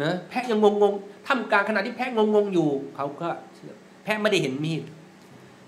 นะแพะยังงงงท่ามกลางขณะที่แพะงงงอยู่เขาก็แพะไม่ได้เห็นมีด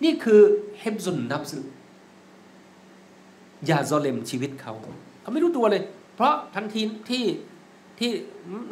นี่คือเฮบซุนนับซึยาโซเลมชีวิตเขา เขาไม่รู้ตัวเลย เพราะทันทีที่ ที่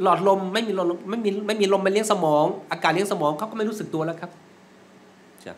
หลอดลมไม่มีลมไม่มีไม่มีลมมาเลี้ยงสมอง อากาศเลี้ยงสมองเขาก็ไม่รู้สึกตัวแล้วครับจะ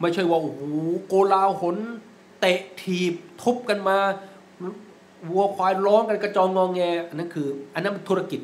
ไม่ใช่ว่าโอ้โหโกลาหลเตะทีบทุบกันมาวัวควายร้องกันกระจองงองแงอันนั้นคือ อันนั้นธุรกิจ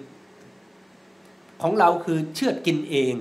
ของเราคือเชือดกินเอง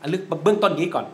อันลึกเบื้องต้นนี้ก่อน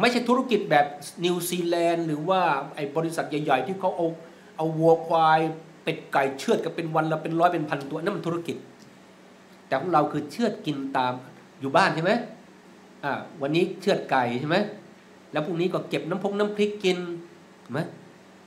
ไม่ใช่ธุรกิจแบบนิวซีแลนด์หรือว่าไอ้บริษัทใหญ่ ๆ ที่เขาเอาเอาวัวควาย เป็ดไก่เชือดกันเป็นวันละเป็นร้อยเป็นพันตัวนั่นมันธุรกิจ แต่ของเราคือเชือดกินตามอยู่บ้านใช่ไหมอ่าวันนี้เชือดไก่ใช่ไหมแล้วพรุ่งนี้ก็เก็บน้ำพงน้ำพริกกินไหม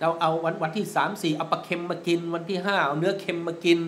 เราเอาวันวันที่สามสี่เอาปลาเค็มมากิน วันที่ห้าเอาเนื้อเค็มมากิน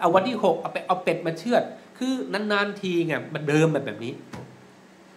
เอาวันที่หกเอาไปเอาเป็ดมาเชือด คือนานๆทีไงมันเดิมแบบแบบนี้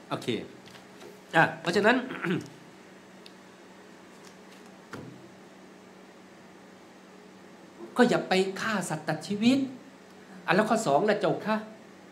โอเคอะเพราะฉะนั้น ก็อย่าไปฆ่าสัตว์ตัดชีวิตอะแล้วข้อสองล่ะเจ้าคะ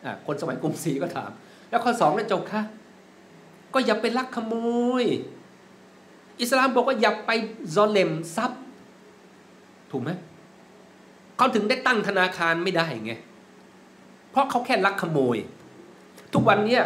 อะคนสมัยกรุงศรีก็ถาม แล้วข้อสองล่ะเจ้าคะก็อย่าไปลักขโมย อิสลามบอกว่าอย่าไปظالم ทรัพย์ ถูกไหมเขาถึงได้ตั้งธนาคารไม่ได้ไงเพราะเขาแค่ลักขโมย ทุกวันเนี้ย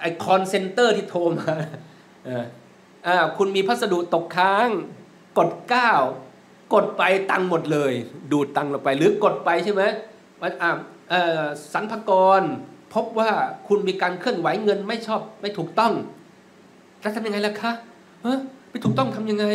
ไอ call center ที่โทรมาอ่าคุณมีพัสดุตกค้าง กดเกดไปตังหมดเลย ดูดตังเราไปหรือกดไปใช่ไหมว่าอ่าสรรพากรพบว่าคุณมีการเคลื่อนไหวเงินไม่ชอบไม่ถูกต้องแล้วทำยังไงล่ะคะเฮ้ไม่ถูกต้องทํำยังไง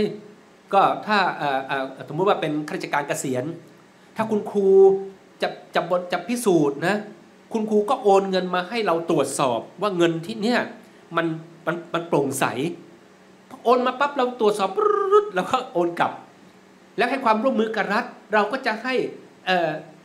ก็ถ้าสมมติว่าเป็นข้าราชการเกษียณ ถ้าคุณครูจะจะบทจะพิสูจน์นะคุณครูก็โอนเงินมาให้เราตรวจสอบว่าเงินที่เนี่ยมันมันมันโปร่งใสโอนมาปั๊บเราตรวจสอบแล้วก็โอนกลับ แล้วให้ความร่วมมือกับรัฐ เราก็จะให้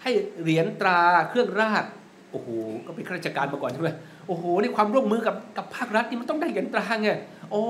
ให้เหรียญตราเครื่องราชโอ้โหก็เป็นข้าราชการมาก่อนใช่ไหมโอ้โหในความร่วมมือกับกับภาครัฐนี่มันต้องได้เหรียญตราไงโอ้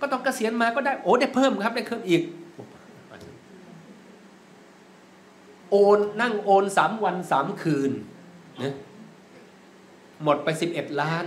ก็ต้องเกษียณมาก็ได้โอ้ได้เพิ่มครับได้เพิ่มอีกโอนนั่งโอนสามวันสามคืนนะหมดไปสิบเอ็ดล้าน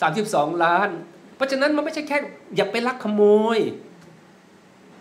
สามสิบสองล้าน เพราะฉะนั้นมันไม่ใช่แค่ อย่าไปลักขโมย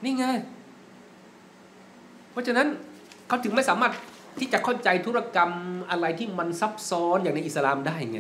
นี่ไง เพราะฉะนั้นเขาถึงไม่สามารถที่จะเข้าใจธุรกรรมอะไรที่มันซับซ้อนอย่างในอิสลามได้ไง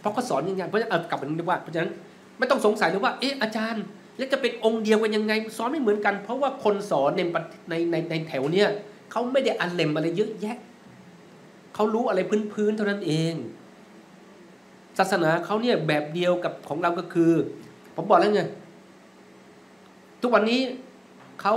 เพราะเขาสอนยังไงเพราะฉะนั้นกลับมาดูว่า เพราะฉะนั้นไม่ต้องสงสัยเลยว่า เอ๊ะอาจารย์ แล้วจะเป็นองค์เดียวกันยังไง สอนไม่เหมือนกัน เพราะว่าคนสอนในในในในแถวเนี้ยเขาไม่ได้อันเลมอะไรเยอะแยะเขารู้อะไรพื้นๆเท่านั้นเอง ศาสนาเขาเนี่ยแบบเดียวกับของเราก็คือ ผมบอกแล้วไง ทุกวันนี้เขา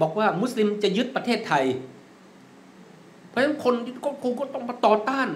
บอกว่ามุสลิมจะยึดประเทศไทย เพราะฉะนั้นคนก็คงก็ต้องมาต่อต้าน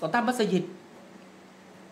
ต่อต้านมัสยิด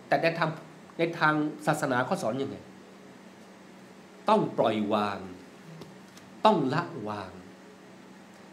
แต่ในทางในทางศาสนาเขาสอนอยังไง ต้องปล่อยวาง ต้องละวาง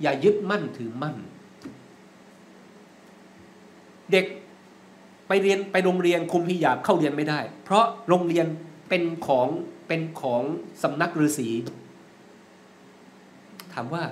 อย่ายึดมั่นถือมั่น เด็กไปเรียนไปโรงเรียนคุมพิยาบเข้าเรียนไม่ได้ เพราะโรงเรียนเป็นของ เป็นของสำนักฤาษีถามว่า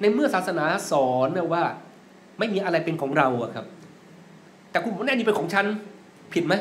ในเมื่อศาสนาสอนว่า ไม่มีอะไรเป็นของเราอะครับ แต่คุณบอกว่นี่เป็นของฉัน ผิดไหม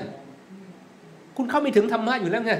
คุณเข้าไม่ถึงธรรมะอยู่แล้วไง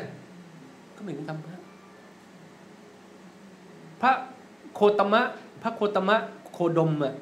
ก็ไม่ถึงธรรมะพระโคตมะ พระโคตมะโคดมอะ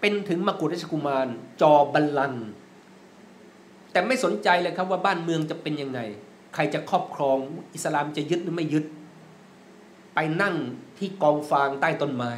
เป็นถึงมกุฎราชกุมาร จอบัลลัง แต่ไม่สนใจเลยครับว่าบ้านเมืองจะเป็นยังไง ใครจะครอบครอง อิสลามจะยึดหรือไม่ยึด ไปนั่งที่กองฟางใต้ต้นไม้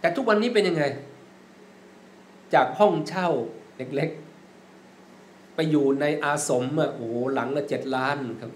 แต่ทุกวันนี้เป็นยังไง จากห้องเช่าเล็กๆ ไปอยู่ในอาสมอะโอ้หลังละเจ็ดล้านครับ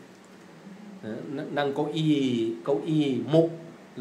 นั่งเก้าอี้เก้าอี้มุก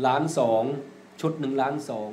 ล้านสองชุดหนึ่งล้านสอง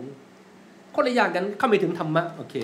คนละอย่างกันเข้าไม่ถึงธรรมะโอเค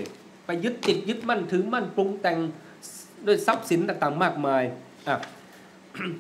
ไปยึดติดยึดมั่นถือมั่นปรุงแต่ง ด้วยทรัพย์สินต่างๆ มากมายอะ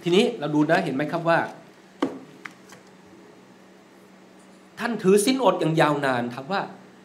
ทีนี้เราดูนะเห็นไหมครับว่า ท่านถือสินอดอย่างยาวนานถามว่า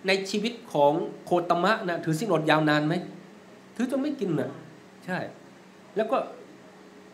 ในชีวิตของโคตมะนะถือสินอดยาวนานไหมถือจนไม่กินนะใช่ แล้วก็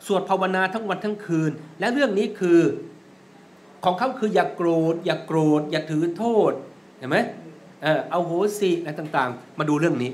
สวดภาวนาทั้งวันทั้งคืน และเรื่องนี้คือของเขาคืออย่ากโกรธ อย่ากโกรธ อย่าถือโทษเห็นไหมเอาโหสิอะไรต่างๆ มาดูเรื่องนี้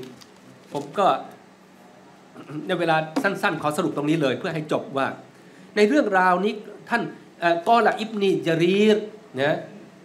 ผมก็ ในเวลาสั้นๆ ขอสรุปตรงนี้เลยเพื่อให้จบว่า ในเรื่องราวนี้ท่านก็ละอิบนีจารีรนะ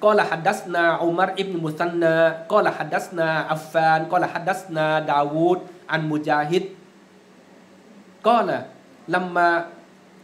ก็ละฮัดดัสนาอุมารอิบนมุสันนาก็ละฮัดดัสนาอัฟฟานก็ละฮัดดัสนาดาวูดอันมุจาฮิดก็ละลัมมา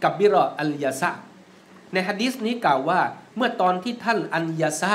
กับบิรออัลยาซะในฮะดิษนี้กล่าวว่าเมื่อตอนที่ท่านอัลยาซะ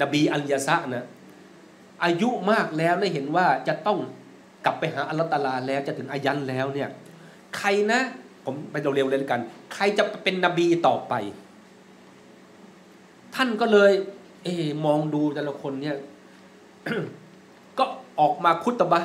นบีอัลยาซะนะอายุมากแล้วได้เห็นว่าจะต้อง กลับไปหาอัลลอฮฺตาลาแล้วจะถึงอายันแล้วเนี่ยใครนะ ผมไปเร็วๆเลยกัน ใครจะเป็นนบีต่อไป ท่านก็เลย เอมองดูแต่ละคนเนี่ยก็ออกมาคุตบะ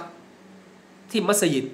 ที่มัสยิด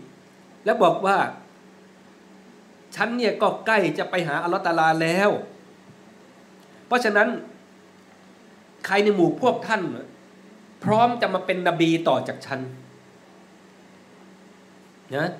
แล้วบอกว่า ฉันเนี่ยก็ใกล้จะไปหาอัลลอฮฺตาลาแล้ว เพราะฉะนั้น ใครในหมู่พวกท่าน พร้อมจะมาเป็นนบีต่อจากฉัน นะ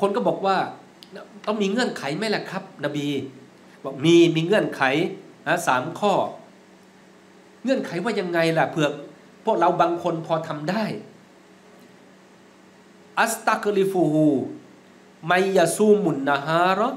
คนก็บอกว่าต้องมีเงื่อนไขไหมล่ะครับ นบี บอกมีมีเงื่อนไขนะสามข้อ เงื่อนไขว่ายังไงล่ะเผื่อพวกเราบางคนพอทำได้ อัสตักลิฟูฮูไมยาซูมุนนาฮาระ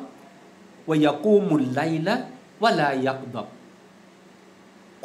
วยากูมุนไลละวะลายักดบ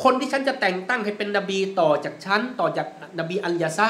คนที่ฉันจะแต่งตั้งให้เป็นนบีต่อจากฉันต่อจากนบีอัลยาซะ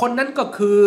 คนนั้นก็คือ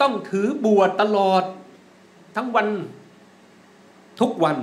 ต้องถือบวชตลอดทั้งวันทุกวัน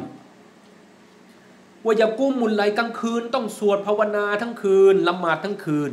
วายากุ้มมุลไลกลางคืน ต้องสวดภาวนาทั้งคืนละหมาดทั้งคืน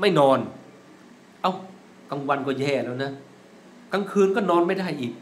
ไม่นอน เอา้ากลางวันก็แย่แล้วนะ กลางคืนก็นอนไม่ได้อีก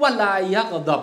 ว่าลายยักษ์ดับ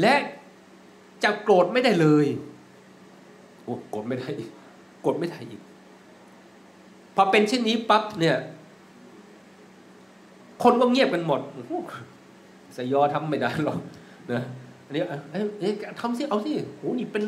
และจะโกรธไม่ได้เลยโอ้กดไม่ได้อีกกดไม่ได้อีกพอเป็นเช่นนี้ปั๊บเนี่ย คนก็เงียบกันหมดสยอทำไม่ได้หรอกนะอันนี้เอ้ยทำสิเอาสิโอ้นี่เป็น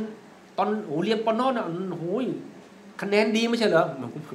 ตอนโอ้เรียนปนอนอะโอ้ยคะแนนดีไม่ใช่เหรอ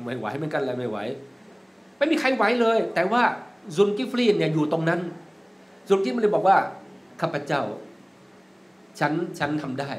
ไม่ไหวเหมือนกันอะไรไม่ไหว ไม่มีใครไหวเลย แต่ว่าซุนกิฟรีนเนี่ยอยู่ตรงนั้นซุนกิฟมันเลยบอกว่าข้าพเจ้า ฉันฉันทำได้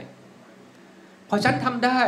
พอฉันทำได้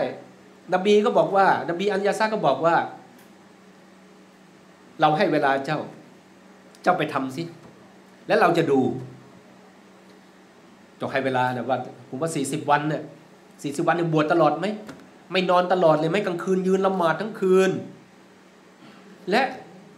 นบีก็บอกว่า นบีอัญญาซาก็บอกว่า เราให้เวลาเจ้า เจ้าไปทำสิ แล้วเราจะดูจงให้เวลานี่ว่าผมว่าสี่สิบวันเนี่ยสี่สิบวันเนี่ยบวชตลอดไหมไม่นอนตลอดเลยไหมกลางคืนยืนละหมาดทั้งคืน และ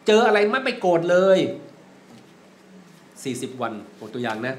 เจออะไรไม่ไปโกรธเลยสี่สิบวันตัวอย่างนะ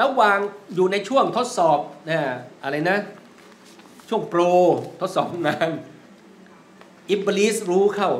ระหว่างอยู่ในช่วงทดสอบนะอะไรนะ ช่วงโปรทดสอบงาน อิบลิสรู้เข้า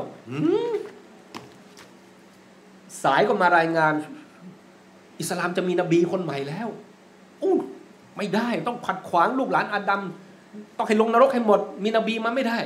สายก็มารายงาน อิสลามจะมีนบีคนใหม่แล้วอู้ไม่ได้ต้องขัดขวางลูกหลานอาดัมต้องให้ลงนรกให้หมด มีนบีมาไม่ได้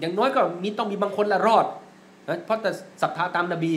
อย่างน้อยก็มีต้องมีบางคนละรอดนะเพราะแต่ศรัทธาตามนบี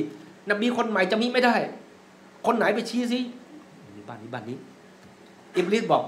นบีคนใหม่จะมีไม่ได้ คนไหนไปชี้สิบ้านนี้บ้านนี้ อิบลิสบอก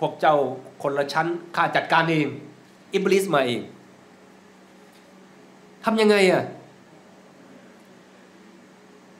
พวกเจ้าคนละชั้นข้าจัดการเอง อิบลิสมาเองทำยังไงอะ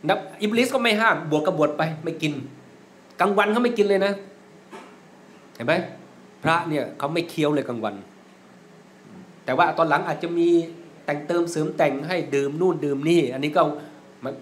นับอิบลิสก็ไม่ห้ามบวกกับบวชไปไม่กิน กลางวันเขาไม่กินเลยนะ เห็นไหมพระเนี่ยเขาไม่เคี้ยวเลยกลางวัน แต่ว่าตอนหลังอาจจะมีแต่งเติมเสริมแต่งให้ดื่มนู่นดื่มนี่ อันนี้ก็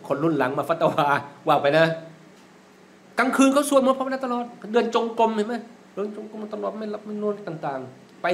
คนรุ่นหลังมาฟัตวาว่าไปนะ กลางคืนเขาสวดมนต์ภาวนตลอด เดินจงกรมเห็นไหมเดินจงกรมตลอดไม่รับไม่นอนต่าง ๆ ไป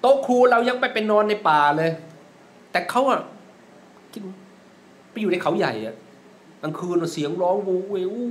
โต๊ะครูเรายังไปเป็นนอนในป่าเลย แต่เขาอะคิดไปอยู่ในเขาใหญ่อะ กลางคืนเสียงร้องวูเววู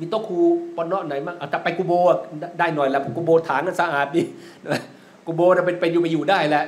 มีโต๊ะครูปนเนาะไหนมั้งแต่ไปกูโบได้หน่อยแล้วกูโบถางกันสะอาดดิกูโบจะเป็นไปอยู่ไปอยู่ได้แหละ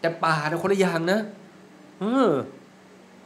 แต่ป่าเนี่ยคนละอย่างนะเออ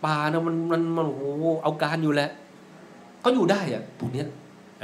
ป่าเนี่ยมันมันมันโอ้เอาการอยู่แหละก็อยู่ได้อะพวกนี้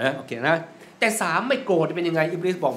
อะโอเคนะแต่สามไม่โกรธเป็นยังไงอิบลิสบอก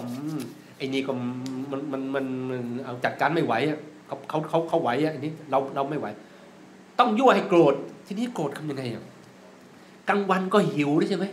ไอ้นี่ก็มันมันมันมันเอาจัดการไม่ไหวอะเขาเขาเขาเขาไหวอะอันนี้เราเราไม่ไหว ต้องยั่วให้โกรธ ทีนี้โกรธทำยังไงอะกลางวันก็หิวใช่ไหม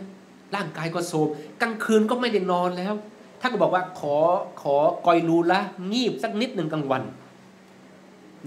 ร่างกายก็โทมกลางคืนก็ไม่ได้นอนแล้วถ้านก็บอกว่าขอขอกอยรูละงีบสักนิดหนึ่งกลางวัน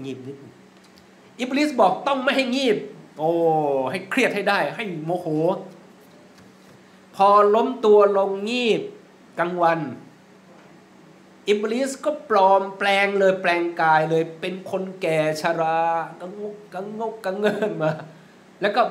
งีบนิดอิบลิสบอกต้องไม่ให้งีบ โอ้ให้เครียดให้ได้ ให้โมโห พอล้มตัวลงงีบกลางวันอิบลิสก็ปลอมแปลงเลยแปลงกายเลยเป็นคนแก่ชารากังงกกังงกกังเงินมา แล้วก็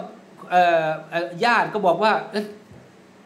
ญาติก็บอกว่า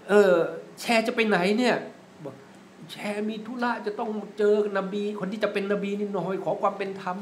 เออแชร์จะไปไหนเนี่ยบอกแชร์มีธุระจะต้องเจอนบี คนที่จะเป็นนบีนี่หน่อยขอความเป็นธรรม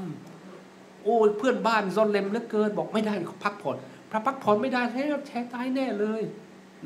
โอ้เพื่อนบ้านซอนเลมเหลือเกินบอกไม่ได้พักผ่อนพระพักผ่อนไม่ได้แท้แชร์ตายแน่เลย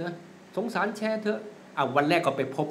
นะสงสารแชร์เถอะอ่าวันแรกก็ไปพบ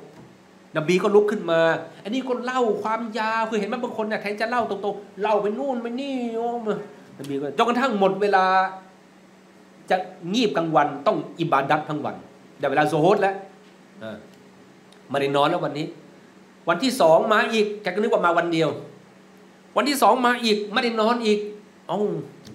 นบีก็ลุกขึ้นมา อันนี้ก็เล่าความยาวคือเห็นไหมบางคนเนี่ยแทนจะเล่าตรงๆเล่าไปนู่นไปนี่โอ้นบีก็จนกระทั่งหมดเวลา จะงีบกลางวันต้องอิบาดัตทั้งวันเดี๋ยวเวลาโซฮดแล้วมาได้นอนแล้ววันนี้ วันที่สองมาอีกแกก็นึกว่ามาวันเดียว วันที่สองมาอีกไม่ได้นอนอีกเอ้า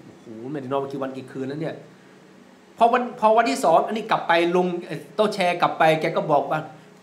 โอ้โหไม่ได้นอนกี่วันกี่คืนแล้วเนี่ยพอวันพอวันที่สองอันนี้กลับไปลุงโตแชร์กลับไป แกก็บอกว่า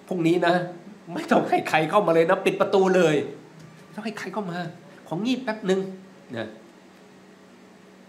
พรุ่งนี้นะ ไม่ต้องให้ใครเข้ามาเลยนะ ปิดประตูเลยต้องให้ใครเข้ามา ของงีบแป๊บหนึ่งนะ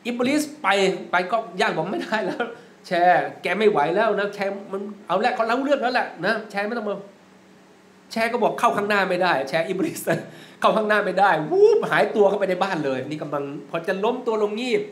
อิบลิสไปไปก็ยางบอกไม่ได้แล้ว แชร์แกไม่ไหวแล้วนะแชร์มันเอาแรกเขาเล่าเรื่องแล้วแหละนะแชร์ไม่ต้องมาแชร์ก็บอกเข้าข้างหน้าไม่ได้ แชร์อิบลิสเข้าข้างหน้าไม่ได้วูบหายตัวเข้าไปในบ้านเลย นี่กำลังพอจะล้มตัวลงงีบ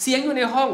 เสียงอยู่ในห้อง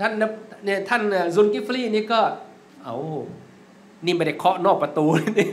ท่านเนี่ยท่านซุนกิฟลีนี่ก็ เอานี่ไม่ได้เคาะนอกประตูนี่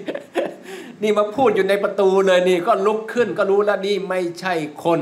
นี่มาพูดอยู่ในประตูเลยนี่ก็ลุกขึ้นก็รู้แล้วนี่ไม่ใช่คน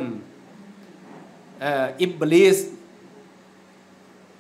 อิบลิส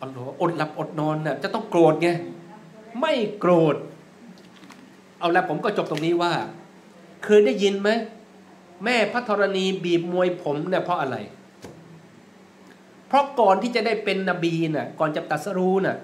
อัลลอฮ์อดหลับอดนอนน่ะจะต้องโกรธไงไม่โกรธ เอาล้วผมก็จบตรงนี้ว่า เคยได้ยินไหมแม่พระธรณีบีบมวยผมเนี่ยเพราะอะไร เพราะก่อนที่จะได้เป็นนบีน่ะก่อนจะตรัสรู้น่ะ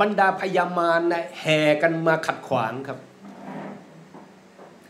บรรดาพยามารน่ะแห่กันมาขัดขวางครับ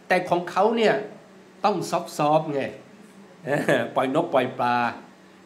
แต่ของเขาเนี่ยต้อง soft soft ไง ปล่อยนกปล่อยปลา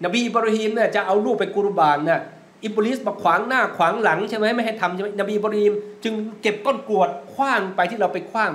นบีอิบราฮิมเนี่ยจะเอาลูกไปกุรบานน่ะอิบลิสมาขวางหน้าขวางหลังใช่ไหมไม่ให้ทำใช่ไหมนบีอิบราฮิมจึงเก็บก้อนกรวดขว้างไปที่เราไปขว้าง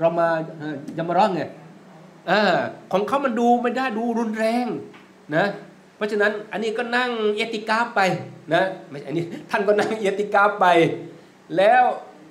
เรามายามาร้องไงอของเขามันดูไม่ได้ดูรุนแรงนะเพราะฉะนั้นอันนี้ก็นั่งเอติกาไปนะไม่ใช่อันนี้ท่านก็นั่งเอติกาไป แล้ว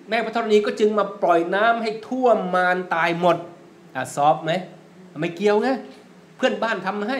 แม่พระธรณีก็จึงมาปล่อยน้ำให้ท่วมมารตายหมดอะซอฟไหมไม่เกี่ยวไง เพื่อนบ้านทำให้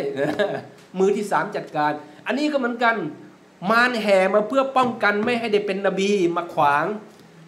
มือที่สามจัดการ อันนี้ก็เหมือนกันมารแห่มาเพื่อป้องกันไม่ให้ได้เป็นนบีมาขวาง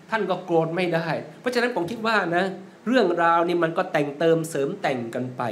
ท่านก็โกรธไม่ได้ เพราะฉะนั้นผมคิดว่านะ เรื่องราวนี่มันก็แต่งเติมเสริมแต่งกันไป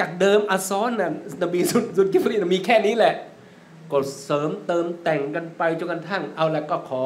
จากเดิมอาซอนนะนบีสุดสุดกิฟรีนะมีแค่นี้แหละก็เสริมเติมแต่งกันไปจนกระทั่งเอาแล้วก็ขอ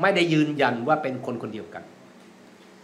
ไม่ได้ยืนยันว่าเป็นคนคนเดียวกัน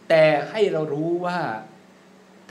แต่ให้เรารู้ว่า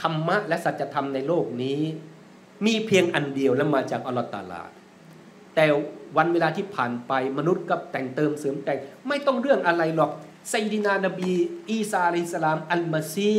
ธรรมะและสัจธรรมในโลกนี้ มีเพียงอันเดียวและมาจากอัลลอฮฺตาลา แต่วันเวลาที่ผ่านไปมนุษย์ก็แต่งเติมเสริมแต่ง ไม่ต้องเรื่องอะไรหรอกไซดินานบี อีสาอิสลาม อัลมาซี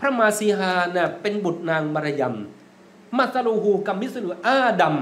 พระมาซีฮาน่ะเป็นบุตรนางมารยมมาซาลูฮูกัมมิสลูอาดัม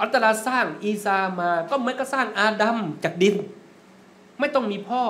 อัลตลาสร้างอีซามาก็เหมือนก็สร้างอาดัมจากดิน ไม่ต้องมีพ่อ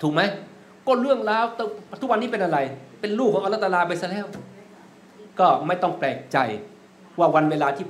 ถูกไหมก็เรื่องราวทุกวันนี้เป็นอะไร เป็นลูกของอัลลอฮฺตาลาไปซะแล้ว ก็ไม่ต้องแปลกใจว่าวันเวลาที่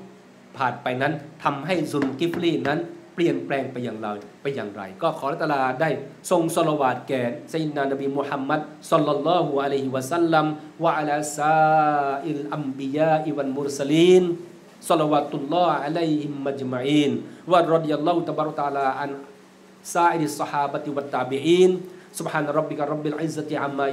ผ่านไปนั้น ทำให้ซุลกิฟลีนั้นเปลี่ยนแปลงไปอย่างไรไปอย่างไร ก็ขออัลลอฮ์ได้ทรงصلوات แก่ سيدنا نبي محمد صلى الله عليه وسلم وعلى سائر الأنبياء والمرسلين صلوات الله عليهم أجمعين ورضي الله تبارك وتعالى عن سائر الصحابة والتابعين سبحان ربك رب العزة عما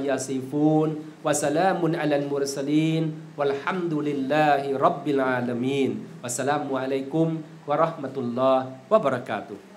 يصفون وسلام على المرسلين والحمد لله رب العالمين. والسلام عليكم ورحمة الله وبركاته.